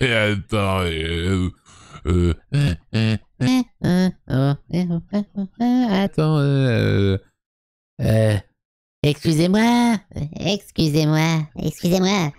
Attends, euh, attends, euh, excusez-moi, excusez-moi, excusez-moi.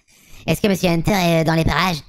Est-ce que Monsieur Hunter est dans les parages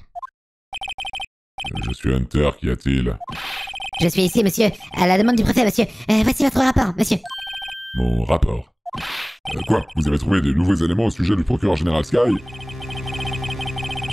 Je suis Hunter, qu'y a-t-il je suis ici, monsieur, à la demande du préfet, monsieur. Euh, voici votre rapport, monsieur. Mon rapport. Euh, quoi? Vous avez trouvé de nouveaux éléments au sujet du procureur général Sky?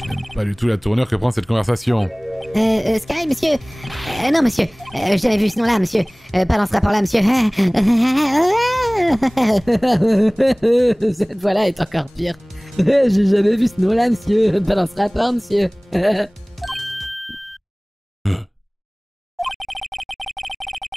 J'aime pas du tout la tournure que prend cette conversation. Euh, euh, Sky, monsieur. Euh, non, monsieur. Euh, j'ai jamais vu ce nom-là, monsieur. Euh, pas dans ce rapport-là, monsieur. Cette voix-là est encore pire. J'ai jamais vu ce nom-là, monsieur. Pas dans ce rapport, monsieur.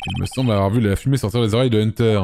Il me semble avoir vu la fumée sortir des oreilles de Hunter.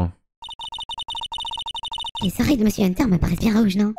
Les oreilles de monsieur Hunter me paraissent bien rouges, non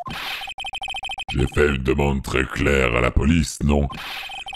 J'ai fait une demande très claire à la police, non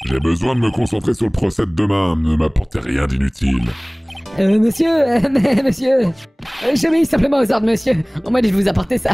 J'ai besoin de me concentrer sur le procès de demain, ne m'apportez rien d'inutile. Euh, monsieur, euh, mais, monsieur. euh, J'obéis simplement aux ordres, monsieur. On m'a dit de vous apporter ça.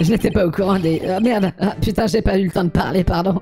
Je n'étais pas au courant des. Ah merde. Ah, putain, j'ai pas eu le temps de parler, pardon.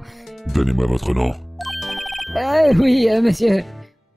Donnez-moi votre nom. Euh, oui, euh, monsieur.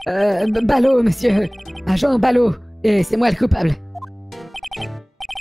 Euh, B- Ballot, monsieur. Agent Ballot. Et c'est moi le coupable.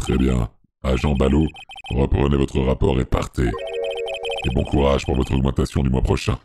Très bien. Agent Ballot, reprenez votre rapport et partez. Et bon courage pour votre augmentation du mois prochain.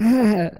Euh,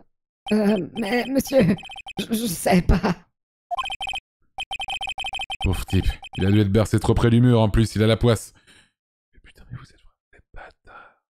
euh, mais, monsieur, je, je sais pas. Pauvre type. Il a dû être bercé trop près du mur en plus, il a la poisse. Mais putain, mais vous êtes vraiment des bâtards.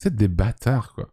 Vous êtes des bâtards, quoi.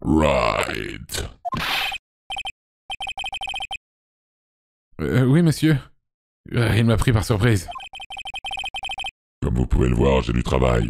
Right. Euh, oui, monsieur. Euh, il m'a pris par surprise. Comme vous pouvez le voir, j'ai du travail.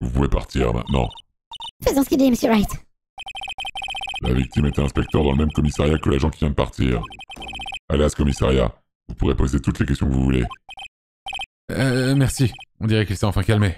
Vous pouvez partir maintenant. Faisons ce qu'il dit, monsieur Wright. La victime était inspecteur dans le même commissariat que l'agent qui vient de partir. Allez à ce commissariat. Vous pourrez poser toutes les questions que vous voulez. Euh, merci. On dirait qu'il s'est enfin calmé.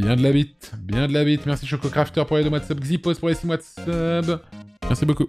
Bien de la bite, bien de la bite. Merci Chococrafter pour les deux mois de sub, Xipos pour les 6 mois de sub. Merci beaucoup.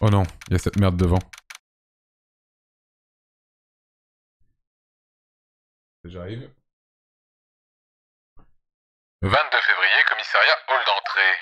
Oh non, il y a cette merde devant. J'arrive. 22 février, commissariat hall d'entrée.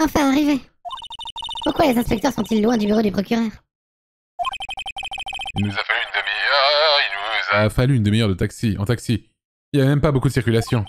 Enfin arrivé. Pourquoi les inspecteurs sont-ils loin du bureau du procureur Il nous a fallu une demi-heure, il nous a... a fallu une demi-heure de taxi, en taxi. Il y a même pas beaucoup de circulation.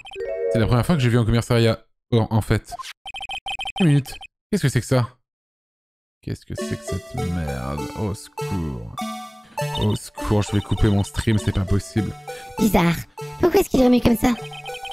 C'est la première fois que je vis en commissariat. Oh, en fait. Une minute. Qu'est-ce que c'est que ça? Qu'est-ce que c'est que cette merde? Au secours. Au secours, je vais couper mon stream, c'est pas possible. Bizarre. Pourquoi est-ce qu'il remue comme ça?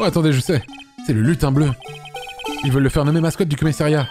Oh, attendez, je sais. C'est le lutin bleu. Ils veulent le faire nommer mascotte du commissariat.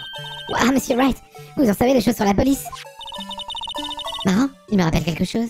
Waouh, monsieur Wright, vous en savez des choses sur la police Marrant, il me rappelle quelque chose.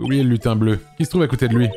Oubliez le lutin bleu. Qui se trouve à côté de lui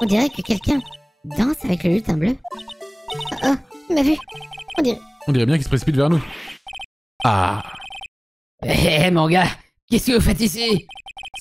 On dirait que quelqu'un danse avec le lutin bleu. Oh, oh, il m'a vu. On dirait... On dirait bien qu'il se précipite vers nous. Ah Hé, mon gars, qu'est-ce que vous faites ici?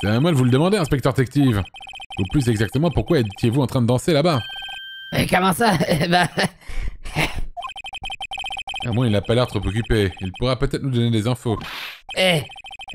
C'est à moi de vous le demander, inspecteur détective. Ou plus exactement, pourquoi étiez-vous en train de danser là-bas? Eh, Comment ça? Eh ben, À moins, il n'a pas l'air trop occupé. Il pourra peut-être nous donner des infos. eh,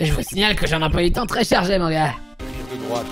je vous signale que j'ai un emploi du temps très chargé, mon gars. de droite.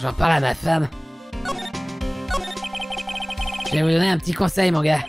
J'en parle à ma femme. Je vais vous donner un petit conseil, mon gars.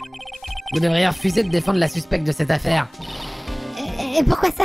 Vous devriez refuser de défendre la suspecte de cette affaire. Et, et pourquoi ça?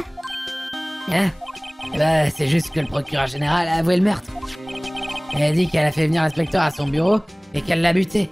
Hein? Eh ben, c'est juste que le procureur général a avoué le meurtre. Elle a dit qu'elle a fait venir l'inspecteur à son bureau et qu'elle l'a buté.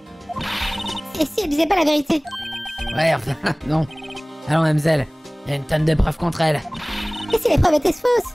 Et si elle disait pas la vérité? Ouais, enfin, non. Allons, mademoiselle. Il y a une tonne de preuves contre elle. Et si les preuves étaient fausses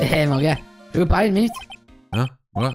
Eh, mon gars, je vais vous parler une minute. Hein? Moi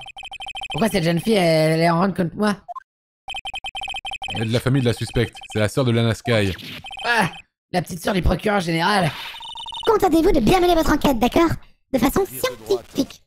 Pourquoi cette jeune fille, elle, elle est en rente contre moi? Elle est de la famille de la suspecte. C'est la sœur de Lana Sky. Ah la petite sœur du procureur général. Contentez-vous de bien mener votre enquête, d'accord? De façon scientifique.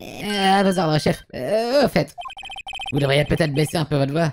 Euh, à vos ordres, chef. Euh, au fait, vous devriez peut-être baisser un peu votre voix.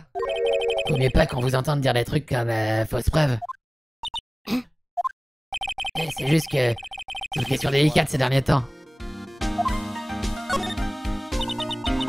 Vaut mieux pas qu'on vous entende dire des trucs comme euh, fausse preuve. Eh, C'est juste que c'est une question délicate ces derniers temps.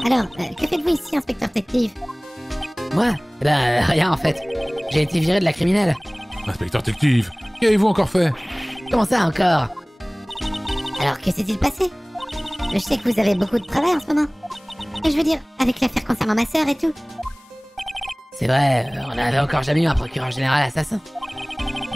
Alors, euh, que faites-vous ici, inspecteur détective? Moi? Eh ben, euh, rien en fait. J'ai été viré de la criminelle. Inspecteur détective, qu'avez-vous encore fait? Comment ça encore? Alors, que s'est-il passé? Je sais que vous avez beaucoup de travail en ce moment. Mais je veux dire, avec l'affaire concernant ma sœur et tout. C'est vrai, euh, on n'avait encore jamais eu un procureur général assassin.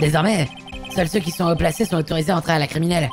Désormais, seuls ceux qui sont haut placés sont autorisés à entrer à la criminelle.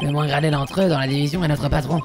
Le moins gradé d'entre eux dans la division est notre patron.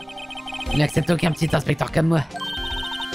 Il n'accepte aucun petit inspecteur comme moi.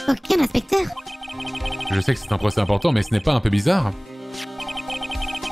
Aucun inspecteur? Je sais que c'est un procès important, mais ce n'est pas un peu bizarre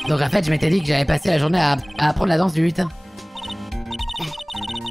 Donc en fait, je m'étais dit que j'allais passer la journée à, à apprendre la danse du lutin.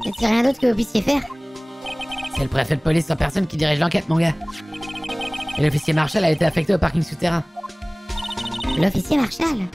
Y a-t-il rien d'autre que vous puissiez faire? C'est le préfet de police en personne qui dirige l'enquête, mon gars. Et l'officier Marshall a été affecté au parking souterrain. L'officier Marshall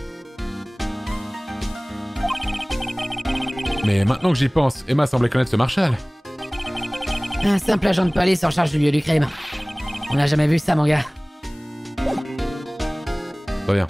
Mais maintenant que j'y pense, Emma semblait connaître ce Marshall. Un simple agent de police en charge du lieu du crime. On n'a jamais vu ça, mon gars. Très bien.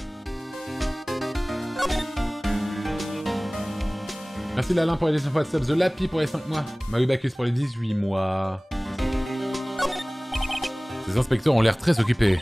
Merci Lalin pour les 19 fois de subs, The Lapi pour les 5 mois, Mahubacus pour les 18 mois. Ces inspecteurs ont l'air très occupés.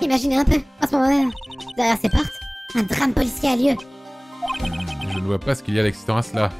Imaginez un peu, en ce moment, derrière ces portes, un drame policier a lieu. Je ne vois pas ce qu'il y a d'excitant à cela.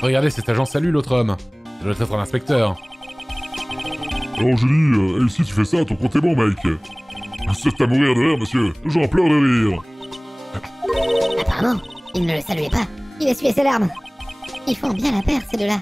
Regardez, cet agent salue l'autre homme. Ça doit être un inspecteur. Alors je dis, euh, et si tu fais ça, ton compte est bon, mec. C'est à mourir de rire, monsieur. J'en pleure de rire. Apparemment, il ne le saluait pas. Il essuyait ses larmes. Ils font bien la paire, ces deux-là.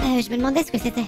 Euh, je me demandais ce que c'était.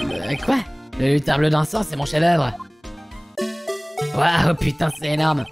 Euh, quoi? Le lutin bleu dansant, c'est mon chef-d'œuvre. Waouh, putain, c'est énorme.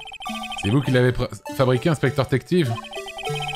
C'est vous qui l'avez fabriqué, inspecteur détective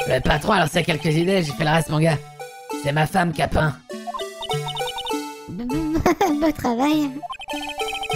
Le patron a lancé quelques idées, j'ai fait le reste, mon gars. C'est ma femme qui a peint. Beau travail.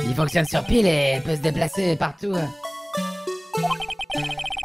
Il fonctionne sur pile et peut se déplacer partout.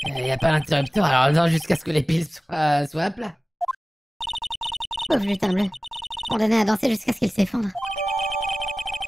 Il n'y a pas d'interrupteur, alors non, jusqu'à ce que les piles soient, soient à plat. Pauvre lutin bleu. Condamné à danser jusqu'à ce qu'il s'effondre.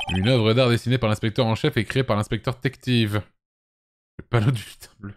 Une œuvre d'art dessinée par l'inspecteur en chef et créée par l'inspecteur détective. Le panneau du bleu.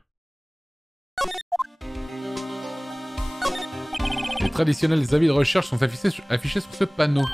Les traditionnels avis de recherche sont affichés sur, affichés sur ce panneau.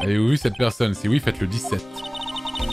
Avez-vous vu cette personne? Si oui, faites le 17.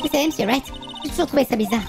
Vous savez, monsieur Wright, j'ai toujours trouvé ça bizarre.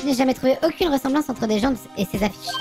Je n'ai jamais trouvé aucune ressemblance entre des gens et ces affiches.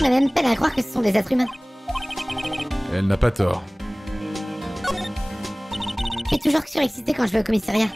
On a même peine à croire que ce sont des êtres humains. Elle n'a pas tort. Je suis toujours surexcité quand je vais au commissariat.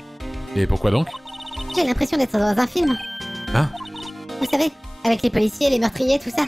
Et pourquoi donc J'ai l'impression d'être dans un film. Hein Vous savez, avec les policiers, les meurtriers, tout ça.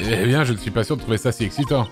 Eh bien, je ne suis pas sûr de trouver ça si excitant.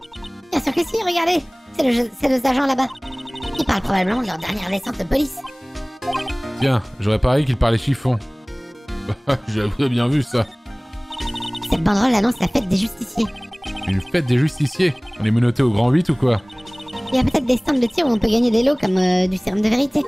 Bien sûr que si, regardez C'est le jeu- c'est deux agents là-bas. Ils parlent probablement de leur dernière descente de police. Tiens, j'aurais parié qu'il parlait chiffon. J'avais bien vu ça. Cette banderole annonce la fête des justiciers. Une fête des justiciers. On est menotté au grand 8 ou quoi Il y a peut-être des stands de tir où on peut gagner des lots comme euh, du sérum de vérité.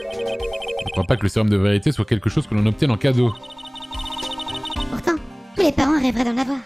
Je ne crois pas que le sérum de vérité soit quelque chose que l'on obtienne en cadeau. Pourtant, tous les parents rêveraient d'en avoir.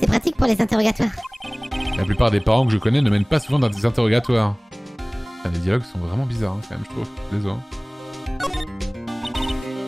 C'est pratique pour les interrogatoires. La plupart des parents que je connais ne mènent pas souvent dans des interrogatoires. Les dialogues sont vraiment bizarres, hein, quand même, je trouve. Désolé.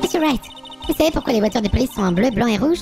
Monsieur Wright, vous savez pourquoi les voitures de police sont en bleu, blanc et rouge?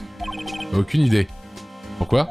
Aucune idée. Pourquoi?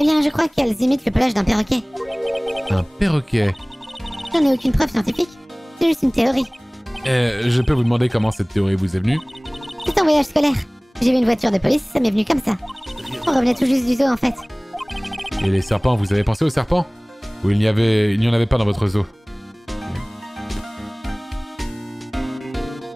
Eh bien, je crois qu'elles imitent le pelage d'un perroquet. Un perroquet? J'en ai aucune preuve scientifique. C'est juste une théorie. Euh, je peux vous demander comment cette théorie vous est venue C'est un voyage scolaire. J'ai vu une voiture de police, ça m'est venu comme ça. On revenait tout juste du zoo en fait. Et les serpents, vous avez pensé aux serpents Ou il n'y avait... il n'y en avait pas dans votre zoo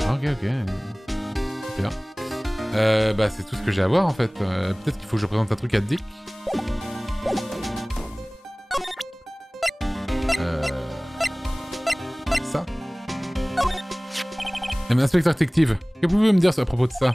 Ok, ok. Super. Euh, bah c'est tout ce que j'ai à voir en fait. Euh, Peut-être qu'il faut que je présente un truc à Dick. Mais inspecteur détective, que pouvez-vous me dire à propos de ça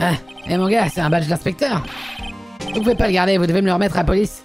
Ah, eh mon gars, c'est un badge d'inspecteur. Vous pouvez pas le garder, vous devez me le remettre à la police.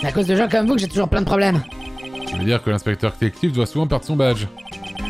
C'est à cause de gens comme vous que j'ai toujours plein de problèmes. Ça veut dire que l'inspecteur détective doit souvent perdre son badge.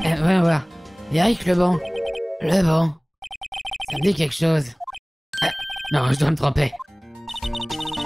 Eh, voyons voir. Eric Lebon. Lebon. Ça me dit quelque chose. Ah, non, je dois me tromper.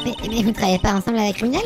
Mais, mais vous ne travaillez pas ensemble avec criminel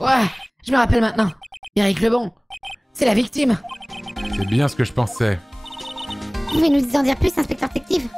Ouais, je me rappelle maintenant. Eric Lebon. C'est la victime. C'est bien ce que je pensais. Vous pouvez nous en dire plus, inspecteur détective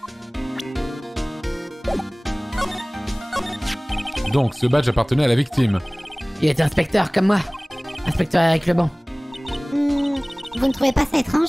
Donc, ce badge appartenait à la victime. Il était inspecteur comme moi. Inspecteur Eric Lebon. Hmm, Vous ne trouvez pas ça étrange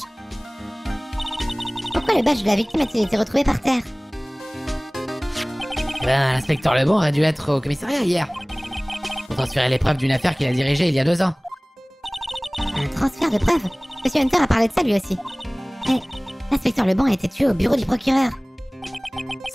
Pourquoi le badge de la victime a-t-il été retrouvé par terre Ben, l'inspecteur Lebon aurait dû être au commissariat hier. Pour transférer les preuves d'une affaire qu'il a dirigée il y a deux ans. Un transfert de preuves Monsieur Hunter a parlé de ça lui aussi. Eh, l'inspecteur Lebon a été tué au bureau du procureur.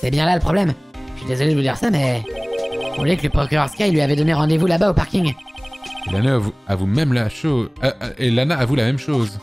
C'est bien là le problème. Je suis désolé de vous dire ça, mais... Vous voulez que le procureur Sky lui avait donné rendez-vous là-bas au parking Et Lana avoue, avoue même la chose. euh, euh, et Lana avoue la même chose.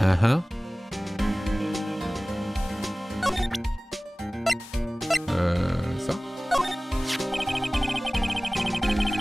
Ah ah. Euh. Ça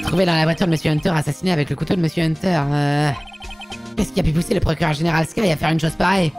Trouvé dans la voiture de Monsieur Hunter assassiné avec le couteau de Monsieur Hunter. Euh... Qu'est-ce qui a pu pousser le procureur général Sky à faire une chose pareille?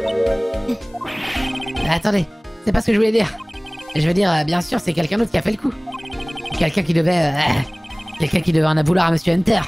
Euh, Attendez, c'est pas ce que je voulais dire. Je veux dire, euh, bien sûr, c'est quelqu'un d'autre qui a fait le coup. Quelqu'un qui devait... euh, Quelqu'un qui devait en vouloir à Monsieur Hunter.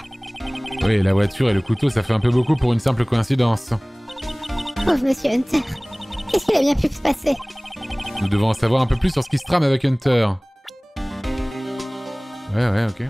Oui, la voiture et le couteau, ça fait un peu beaucoup pour une simple coïncidence. Pauvre Monsieur Hunter. Qu'est-ce qu'il a bien pu se passer? Nous devons en savoir un peu plus sur ce qui se trame avec Hunter. Ouais, ouais, ok.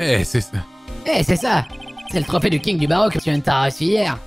Eh, c'est ça. Eh, c'est ça C'est le trophée du King du Barreau que Monsieur Hunter a reçu hier.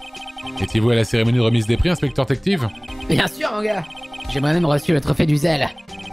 Étiez-vous à la cérémonie de remise des prix, inspecteur détective Bien sûr, mon gars J'ai moi-même reçu le trophée du zèle.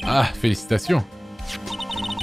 Ah, félicitations.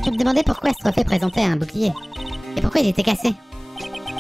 Je me demandais pourquoi ce trophée présentait un bouclier. Et pourquoi il était cassé.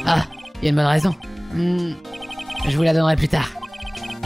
Ah, il y a une bonne raison. Hmm, je vous la donnerai plus tard.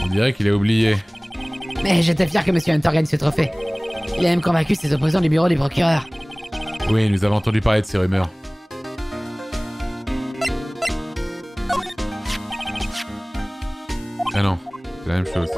On dirait qu'il a oublié. Mais j'étais fier que Monsieur Hunter gagne ce trophée. Il a même convaincu ses opposants du bureau du procureur. Oui, nous avons entendu parler de ces rumeurs. Ah non, c'est la même chose.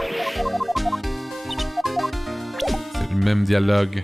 C'est le même dialogue.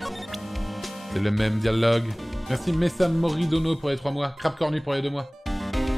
C'est le même dialogue. Merci Messam Moridono pour les 3 mois, Crab Cornu pour les 2 mois,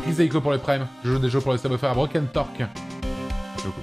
Iseiko pour les Prime, je joue des jeux pour les subwoofers, Broken Torque. Merci beaucoup.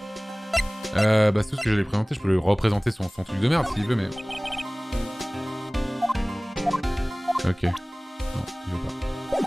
Euh, bah c'est tout ce que j'allais présenter, je peux lui représenter son, son truc de merde s'il veut, mais... Ok. Non, il veut pas.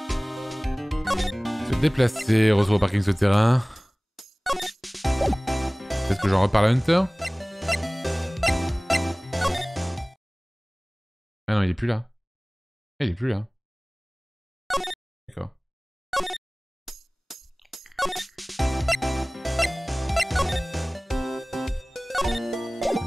Se déplacer, retrouver au parking souterrain. Peut-être que j'en reparle à Hunter Ah non, il est plus là. Ah, il est plus là. D'accord.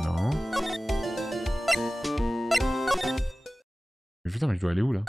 Non. Mais putain, mais je dois aller où là?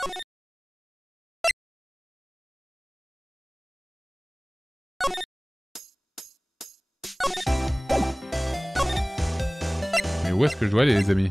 Où est-ce que je dois aller les amis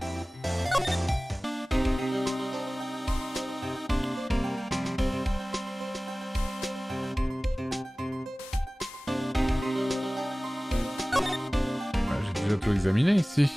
Ah, J'ai déjà tout examiné ici.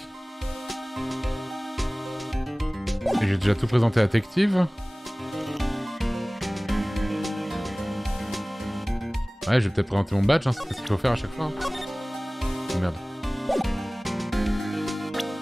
Et j'ai déjà tout présenté à Tective. Ouais, je vais peut-être présenter mon badge, hein, c'est ce qu'il faut faire à chaque fois. Oh merde.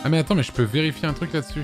Ah mais attends, mais je peux vérifier un truc là-dessus.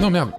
Non, merde.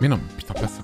Mais non, putain, pas ça.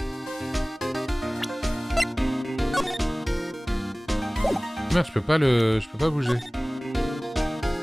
Merde, je peux pas le... Je peux pas bouger.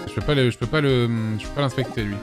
Je peux pas le... Je peux pas le... Peux pas l'inspecter, lui.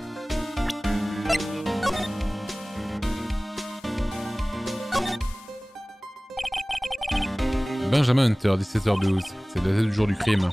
Benjamin Hunter, 17h12. C'est la date du jour du crime.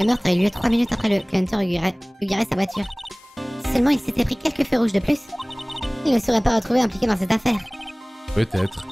Le meurtre a eu lieu 3 minutes après le, que Hunter eut garé, sa voiture. Si seulement il s'était pris quelques feux rouges de plus, il ne serait pas retrouvé impliqué dans cette affaire. Peut-être.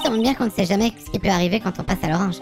Ça montre bien qu'on ne sait jamais ce qui peut arriver quand on passe à l'orange.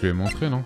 Je lui ai montré, non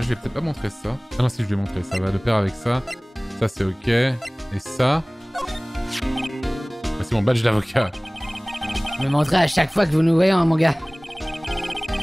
je vais peut-être pas montrer ça. Ah non, si, je vais montrer. Ça va de pair avec ça. Ça, c'est ok. Et ça... Ah, c'est mon badge d'avocat. Vous me montrez à chaque fois que vous nous voyez, hein, mon gars.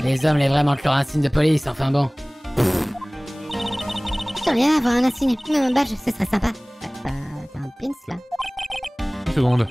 Les hommes, les vraiment leur insigne de police, enfin bon. Je rien avoir un insigne, même un badge, ce serait sympa. T'as t'as un pins là Une seconde.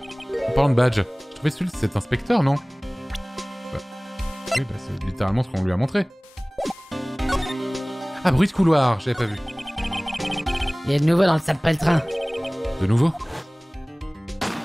En parlant de badge, je trouvais celui de cet inspecteur, non Bah, Oui, bah c'est littéralement ce qu'on lui a montré. Ah, bruit de couloir, j'avais pas vu. Il est de nouveau dans le sale train. De nouveau?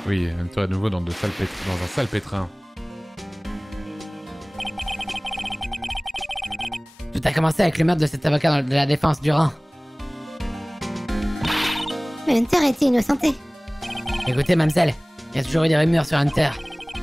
Oui, Hunter est de nouveau dans, de sales pét- dans un sale pétrin. Tout a commencé avec le meurtre de cet avocat de la défense Durand. Mais Hunter était innocenté. Écoutez, mademoiselle, il y a toujours eu des rumeurs sur Hunter.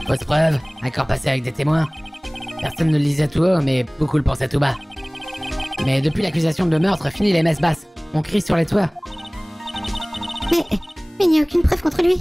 Fausse preuve, accord passé avec des témoins. Personne ne le disait tout haut, mais beaucoup le pensaient tout bas. Mais depuis l'accusation de meurtre, fini les messes basses. On crie sur les toits. Mais, mais il n'y a aucune preuve contre lui.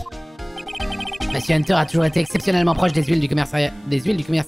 Monsieur Hunter a toujours été exceptionnellement proche des huiles du commissariat. Des huiles du commerce.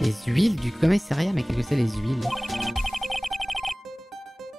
Des huiles du commissariat Mais qu'est-ce que c'est les huiles?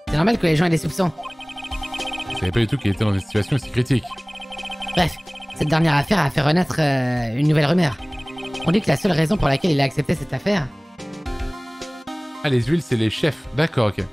C'est normal que les gens aient des soupçons. Je savais pas du tout qu'il était dans une situation aussi critique. Bref, cette dernière affaire a fait renaître euh, une nouvelle rumeur. On dit que la seule raison pour laquelle il a accepté cette affaire, Ah, les huiles, c'est les chefs. D'accord, ok.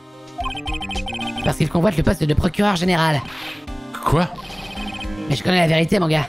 parce qu'il convoite le poste de procureur général. Quoi? Mais je connais la vérité, mon gars.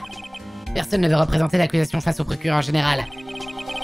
Personne ne veut représenter l'accusation face au procureur général.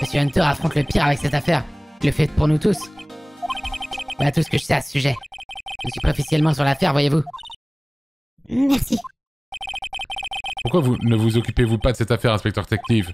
Monsieur Hunter affronte le pire avec cette affaire. Il le fait pour nous tous. Voilà tout ce que je sais à ce sujet. Je suis pas officiellement sur l'affaire, voyez-vous. Merci. Pourquoi vous ne vous occupez-vous pas de cette affaire, inspecteur détective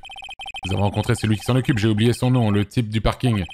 Vous avez rencontré celui qui s'en occupe, j'ai oublié son nom, le type du parking.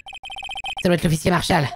Ça doit être l'officier Marshall.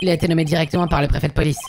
Il a été nommé directement par le préfet de police.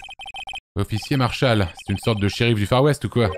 Officier Marshall, c'est une sorte de shérif du Far West ou quoi?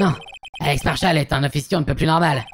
Non, Alex Marshall est un officier un peu plus normal.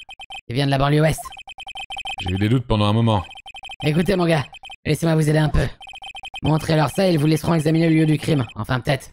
Il vient de la banlieue ouest. J'ai eu des doutes pendant un moment. Écoutez, mon gars, laissez-moi vous aider un peu. Montrez-leur ça et ils vous laisseront examiner le lieu du crime. Enfin, peut-être.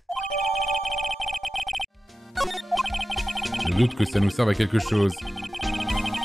Je doute que ça nous serve à quelque chose.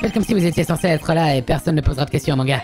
Faites comme si vous étiez censé être là et personne ne posera de questions, mon gars.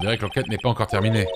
On dirait que l'enquête n'est pas encore terminée.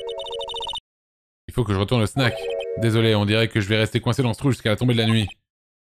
Il faut que je retourne au snack. Désolé, on dirait que je vais rester coincé dans ce trou jusqu'à la tombée de la nuit.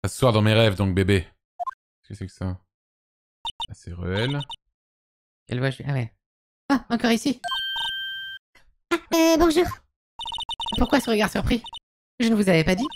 À ce soir dans mes rêves, donc bébé. Qu'est-ce que c'est que ça? Ah, c'est Ruel. Quelle voix je... Ah ouais. Ah, encore ici Euh, bonjour. Pourquoi ce regard surpris? Je ne vous avais pas dit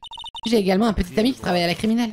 J'ai également un petit ami qui travaille à la criminelle.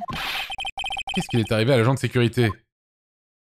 Qu'est-ce qu'il est arrivé à l'agent de sécurité?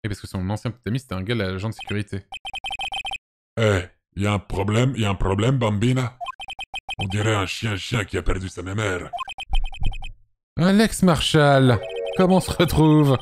Et parce que son ancien petit ami, c'était un gars de l'agent de sécurité. Eh, y a un problème, y a un problème, Bambina On dirait un chien-chien qui a perdu sa mémère. Alex Marshall Comment on se retrouve?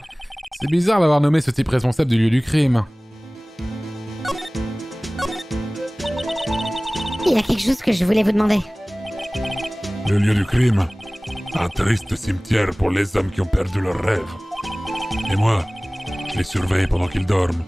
C'est bizarre d'avoir nommé ce type responsable du lieu du crime. Il y a quelque chose que je voulais vous demander. Le lieu du crime. Un triste cimetière pour les hommes qui ont perdu leurs rêves. Et moi, je les surveille pendant qu'ils dorment,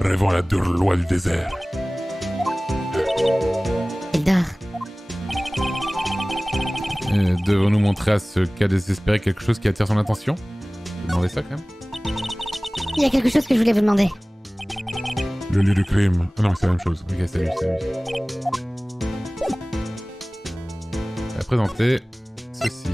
rêvant à la dure loi du désert. Devons-nous montrer à ce cas désespéré quelque chose qui attire son attention Je vais demander ça quand même. Il y a quelque chose que je voulais vous demander. Le lieu du crime. Ah non, c'est la même chose. Ok, salut, salut. Va présenter ceci.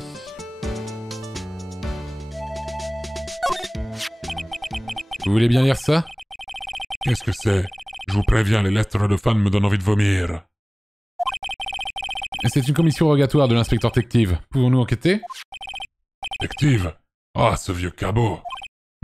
Vous voulez bien lire ça? Qu'est-ce que c'est? Je vous préviens, les lettres de fans me donnent envie de vomir. C'est une commission rogatoire de l'inspecteur détective. Pouvons-nous enquêter? Détective Ah, ce vieux cabot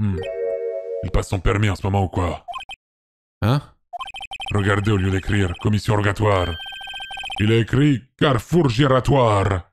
Hmm. Il passe son permis en ce moment ou quoi? Hein? Regardez au lieu d'écrire commission rogatoire. Il a écrit carrefour giratoire.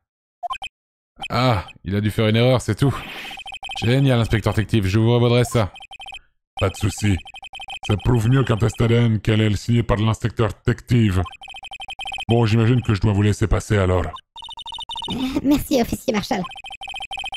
Ah, il a dû faire une erreur, c'est tout. Génial, inspecteur détective, je vous revaudrai ça. Pas de souci. Ça prouve mieux qu'un test ADN qu'elle est signée par l'inspecteur détective. Bon, j'imagine que je dois vous laisser passer alors. Merci, officier Marshall.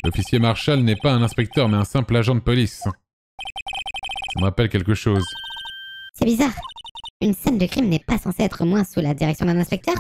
L'officier Marshall n'est pas un inspecteur, mais un simple agent de police. Ça me rappelle quelque chose. C'est bizarre. Une scène de crime n'est pas censée être moins sous la direction d'un inspecteur?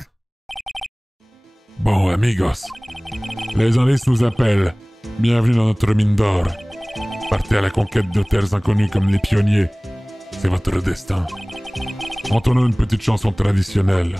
Bon, amigos. Les indices nous appellent. Bienvenue dans notre mine d'or. Partez à la conquête de terres inconnues comme les pionniers. C'est votre destin. Entendons une petite chanson traditionnelle.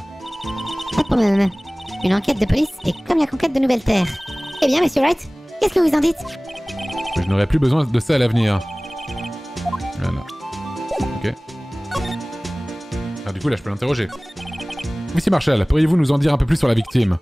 Une enquête de police est comme la conquête de nouvelles terres. Eh bien, monsieur Wright, qu'est-ce que vous en dites? Je n'aurai plus besoin de ça à l'avenir. Voilà. Ok. Ah, du coup, là, je peux l'interroger. Monsieur Marshall, pourriez-vous nous en dire un peu plus sur la victime?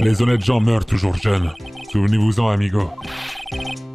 Les honnêtes gens meurent toujours jeunes. Souvenez-vous-en, amigo.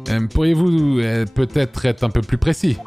Euh, Pourriez-vous euh, peut-être être un peu plus précis?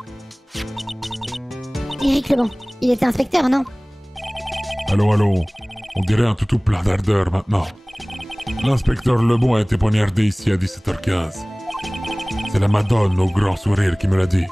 Éric Lebon, il était inspecteur, non? Allons, allons. On dirait un toutou plein d'ardeur maintenant. L'inspecteur Lebon a été poignardé ici à 17h15. C'est la madone au grand sourire qui me l'a dit.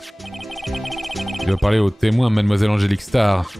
Je dois parler au témoin, mademoiselle Angélique Starr.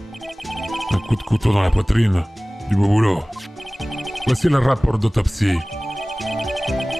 Un coup de couteau dans la poitrine. Du beau boulot. Voici le rapport d'autopsie.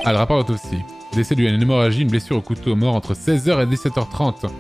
Ah, le rapport d'autopsie. Décès dû à une hémorragie, une blessure au couteau mort entre 16h et 17h30.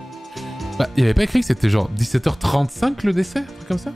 Bah, il avait pas écrit que c'était genre 17h35 le décès Un truc comme ça?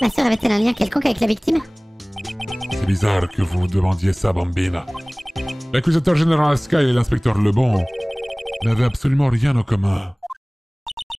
Ma sœur avait-elle un lien quelconque avec la victime C'est bizarre que vous demandiez ça, Bambina. L'accusateur général Sky et l'inspecteur Lebon n'avaient absolument rien en commun.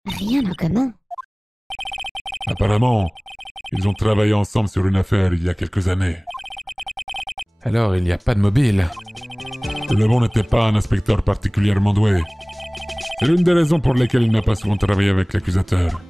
Rien en commun. Apparemment, ils ont travaillé ensemble sur une affaire il y a quelques années. Alors, il n'y a pas de mobile. Lebon n'était pas un inspecteur particulièrement doué. C'est l'une des raisons pour lesquelles il n'a pas souvent travaillé avec l'accusateur.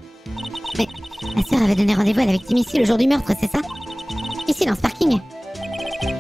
Ma sœur avait donné rendez-vous à la victime ici le jour du meurtre, c'est ça Ici, dans ce parking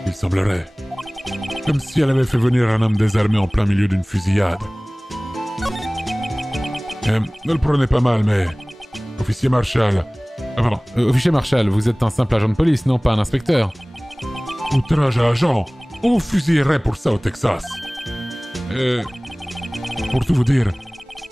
Il semblerait. Comme si elle avait fait venir un homme désarmé en plein milieu d'une fusillade. Euh, ne le prenez pas mal, mais... Officier Marshall... Ah pardon. Euh, officier Marshall, vous êtes un simple agent de police, non pas un inspecteur. Outrage à agent On vous fusillerait pour ça au Texas. Euh... Pour tout vous dire,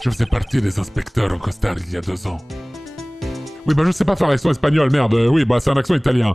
je faisais partie des inspecteurs en costard il y a deux ans. Oui, bah je sais pas faire l'accent espagnol, merde. Euh, Oui, bah c'est un accent italien.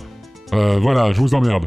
Euh, voilà, je vous emmerde.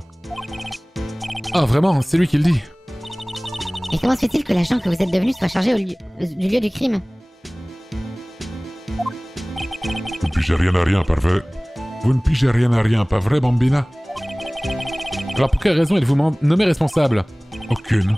Ah, vraiment C'est lui qui le dit. Et comment se fait-il que l'agent que vous êtes devenu soit chargé au lieu- euh, du lieu du crime? Vous ne pigez rien à rien, vrai? Vous ne pigez rien à rien, pas vrai, Bambina? Alors, pour quelle raison êtes-vous man- nommé responsable? Aucune.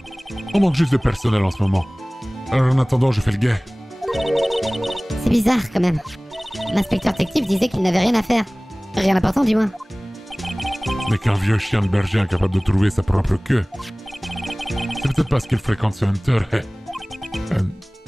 On manque juste de personnel en ce moment. Alors en attendant, je fais le guet. C'est bizarre quand même. L'inspecteur détective disait qu'il n'avait rien à faire. Rien d'important du moins. N'est qu'un vieux chien de berger incapable de trouver sa propre queue. C'est peut-être parce qu'il fréquente ce hunter. Hé,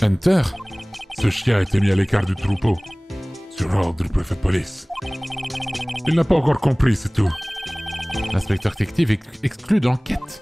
Hunter? Ce chien a été mis à l'écart du troupeau. Sur ordre du préfet de police. Il n'a pas encore compris, c'est tout. L'inspecteur détective ex- exclu de l'enquête.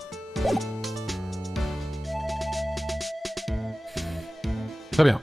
Très bien.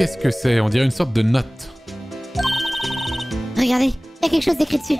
Qu'est-ce que c'est On dirait une sorte de note. Regardez, il y a quelque chose d'écrit dessus.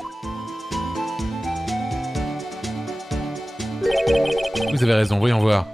Vous avez raison, voyons voir.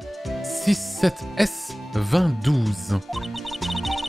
67S 2012.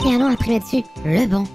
Il y a un nom imprimé dessus. Le bon.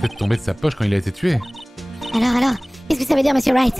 Peut-être tombé de sa poche quand il a été tué. Alors, alors, qu'est-ce que ça veut dire, monsieur Wright?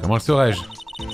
Comment le saurais-je?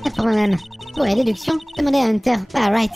Pas pour moi-même. Pour la déduction, demandez à Hunter, pas à Wright.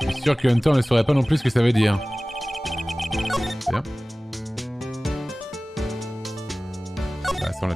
Je suis sûr que Hunter ne saurait pas non plus ce que ça veut dire.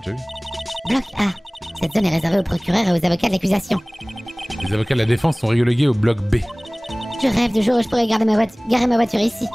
Déjà. Bloc A. Cette zone est réservée aux procureurs et aux avocats de l'accusation. Les avocats de la défense sont relégués au bloc B. Je rêve du jour où je pourrais garder ma garer ma voiture ici.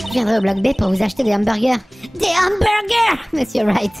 Je viendrai au bloc B pour vous acheter des hamburgers. Des hamburgers, monsieur Wright.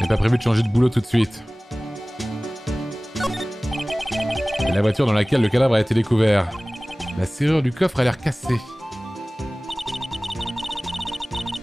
N'est pas prévu de changer de boulot tout de suite. La voiture dans laquelle le cadavre a été découvert. La serrure du coffre a l'air cassée.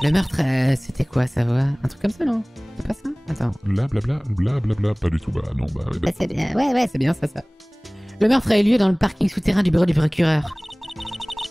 Le meurtre, euh, c'était quoi, ça va? Un truc comme ça, non? C'est pas ça? Attends. Blablabla, blablabla, pas du tout. Bah non, bah. bah, Ouais, c'est bien, ouais, ouais, c'est bien ça, ça. Le meurtre a eu lieu dans le parking souterrain du bureau du procureur.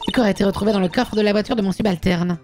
Le corps a été retrouvé dans le coffre de la voiture de mon subalterne.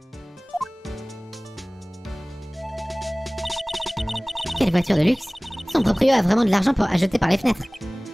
Quelle voiture de luxe? Son proprio a vraiment de l'argent pour jeter par les fenêtres.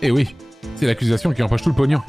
Eh oui, c'est l'accusation qui empoche tout le pognon.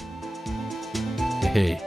Hé hé.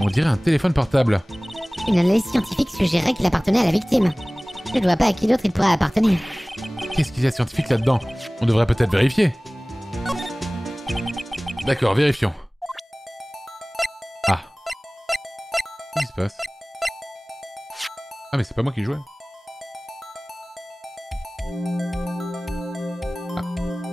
On dirait un téléphone portable. Une analyse scientifique suggérait qu'il appartenait à la victime. Je ne vois pas à qui d'autre il pourrait appartenir. Qu'est-ce qu'il y a de scientifique là-dedans On devrait peut-être vérifier. D'accord, vérifions. Ah. Qu'est-ce qui se passe? Ah mais c'est pas moi qui jouais.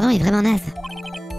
Cordon est vraiment naze.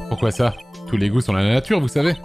Pourquoi ça? Tous les goûts sont la nature, vous savez.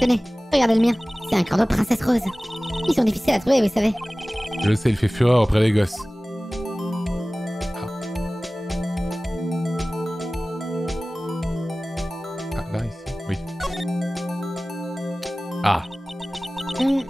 Tenez, regardez le mien. C'est un cordon princesse rose. Ils sont difficiles à trouver, vous savez. Je sais, il fait fureur auprès des gosses. Ah, là, ici, oui. Ah, Hum,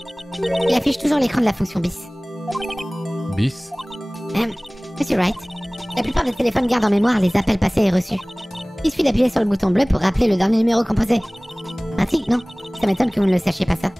il affiche toujours l'écran de la fonction bis. bis. Hum, Monsieur Wright, la plupart des téléphones gardent en mémoire les appels passés et reçus. Il suffit d'appuyer sur le bouton bleu pour rappeler le dernier numéro composé. Pratique, non Ça m'étonne que vous ne le sachiez pas ça.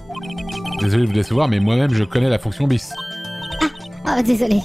Désolé de vous décevoir, mais moi-même je connais la fonction bis. Oh, désolé.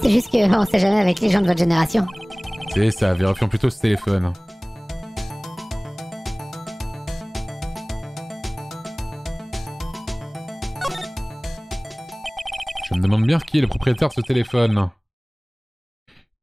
C'est juste que on sait jamais avec les gens de votre génération. C'est ça, vérifions plutôt ce téléphone. Je me demande bien qui est le propriétaire de ce téléphone.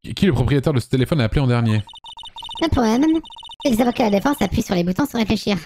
Qui qui est le propriétaire de ce téléphone à appeler en dernier? De problème. Les avocats à la défense appuient sur les boutons sans réfléchir.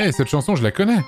Eh, cette chanson, je la connais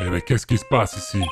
Eh mais qu'est-ce qui se passe ici?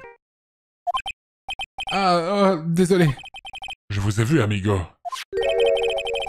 Ah, oh, désolé. Je vous ai vu, amigo.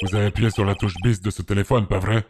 Vous avez appuyé sur la touche bis de ce téléphone, pas vrai?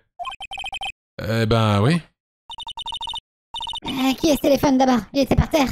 Eh ben, oui. Qui est ce téléphone d'abord Il était par terre.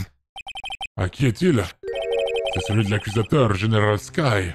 À qui est-il C'est celui de l'accusateur, General Sky.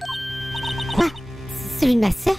C'est celui de ma sœur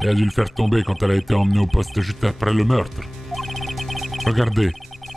Elle a dû le faire tomber quand elle a été emmenée au poste juste après le meurtre. Regardez,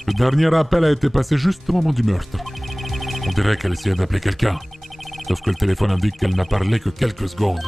le dernier appel a été passé juste au moment du meurtre. On dirait qu'elle essayait d'appeler quelqu'un. Sauf que le téléphone indique qu'elle n'a parlé que quelques secondes.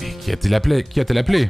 Mais qui a-t-il appelé? Qui a-t-elle appelé?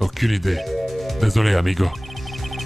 Aucune idée. Désolé, amigo.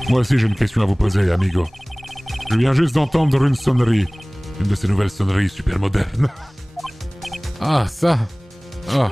Moi aussi, j'ai une question à vous poser, amigo. Je viens juste d'entendre une sonnerie. Une de ces nouvelles sonneries super modernes. Ah, ça Ah.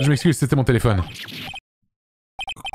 Je m'excuse, c'était mon téléphone.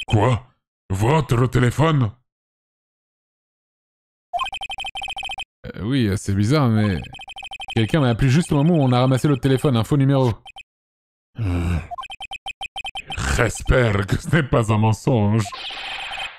Quoi? Votre téléphone? Euh, oui, c'est bizarre, mais... Quelqu'un m'a appelé juste au moment où on a ramassé l'autre téléphone, un faux numéro. Hmm. J'espère que ce n'est pas un mensonge.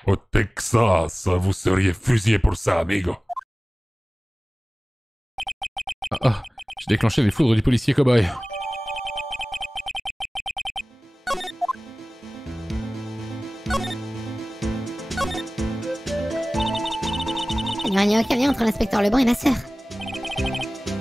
Au Texas, vous seriez fusillé pour ça, amigo. Ah, ah, j'ai déclenché les foudres du policier cow-boy. Il n'y a aucun lien entre l'inspecteur Lebon et ma sœur.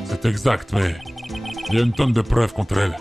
C'est exact, mais il y a une tonne de preuves contre elle.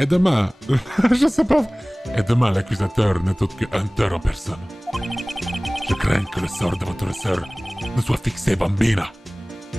Et demain, je sais pas. Et demain, l'accusateur n'est autre que Hunter en personne. Je crains que le sort de votre sœur ne soit fixé, Bambina.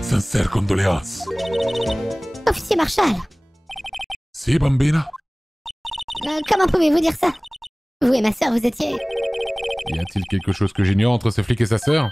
Sincère condoléances. Officier Marshall Si, Bambina euh, Comment pouvez-vous dire ça? Vous et ma sœur, vous étiez... Y a-t-il quelque chose que j'ignore entre ce flic et sa sœur?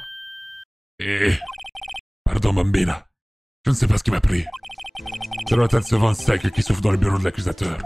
Eh... Pardon, Bambina. Je ne sais pas ce qui m'a pris. Ça doit être ce vent sec qui souffle dans le bureau de l'accusateur?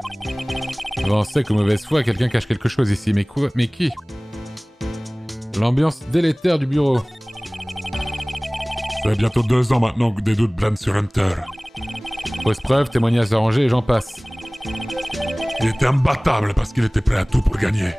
Vent sec ou mauvaise foi, quelqu'un cache quelque chose ici, mais quoi Mais qui? L'ambiance délétère du bureau. Ça fait bientôt deux ans maintenant que des doutes planent sur Hunter. Fausse preuve, témoignage arrangé et j'en passe. Il était imbattable parce qu'il était prêt à tout pour gagner.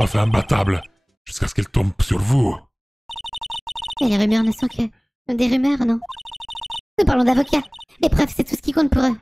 Enfin, imbattable, jusqu'à ce qu'il tombe sur vous. Mais les rumeurs ne sont que... des rumeurs, non? Nous parlons d'avocats. Les preuves, c'est tout ce qui compte pour eux.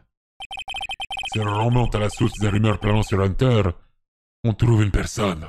Si on remonte à la source des rumeurs planant sur Hunter, on trouve une personne.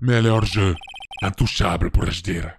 Mais elle est hors jeu, intouchable, pourrais-je dire.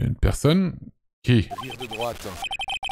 Une personne? Qui? De droite.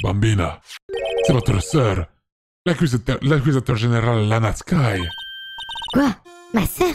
Bambina, c'est votre sœur, l'accusateur l'accusateur général Lana Sky. Quoi? Ma sœur?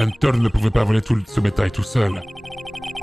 Hunter ne pouvait pas voler tout ce bétail tout seul.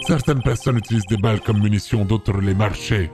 Certaines personnes utilisent des balles comme munitions, d'autres les marchés.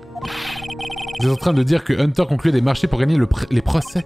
Vous êtes en train de dire que Hunter concluait des marchés pour gagner le pr- les procès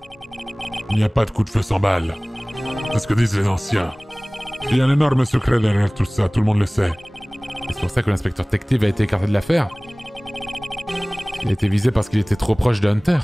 Il n'y a pas de coup de feu sans balles. C'est ce que disent les anciens. Il y a un énorme secret derrière tout ça, tout le monde le sait. C'est pour ça que l'inspecteur Tective a été écarté de l'affaire Il a été visé parce qu'il était trop proche de Hunter.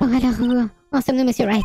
Bon alors, où en sommes-nous, monsieur Wright?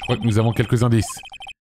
Je crois que nous avons quelques indices.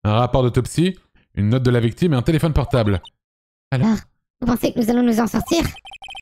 Un rapport d'autopsie, une note de la victime et un téléphone portable. Alors, vous pensez que nous allons nous en sortir?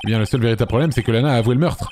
Eh bien, le seul véritable problème, c'est que Lana a avoué le meurtre.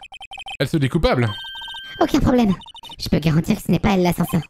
Elle se dit coupable. Aucun problème. Je peux garantir que ce n'est pas elle l'assassin.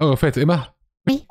Oh, au fait, Emma Oui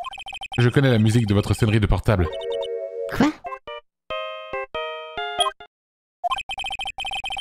Je connais la musique de votre sonnerie de portable. Quoi?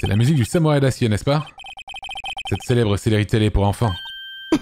C'est la musique du samouraï d'acier, n'est-ce pas? Cette célèbre série télé pour enfants. Ce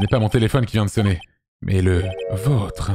n'est pas mon téléphone qui vient de sonner, mais le vôtre.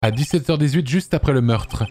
À 17h18, juste après le meurtre,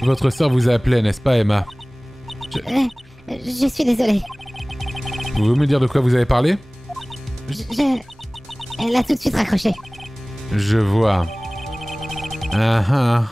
votre sœur vous a appelé, n'est-ce pas, Emma? Euh, Je suis désolée. Pouvez-vous me dire de quoi vous avez parlé Je... je- Elle a tout de suite raccroché. Je vois. Ah ah.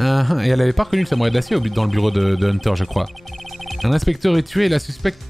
Ah ah. Et elle avait pas reconnu le samouraï d'acier au but dans le bureau de, de Hunter, je crois. Un inspecteur est tué et la suspecte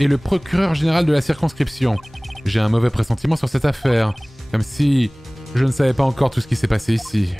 est le procureur général de la circonscription. J'ai un mauvais pressentiment sur cette affaire. Comme si je ne savais pas encore tout ce qui s'est passé ici.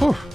Ouf.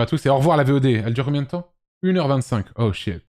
À tous et au revoir la VOD. Elle dure combien de temps? 1h25. Oh shit.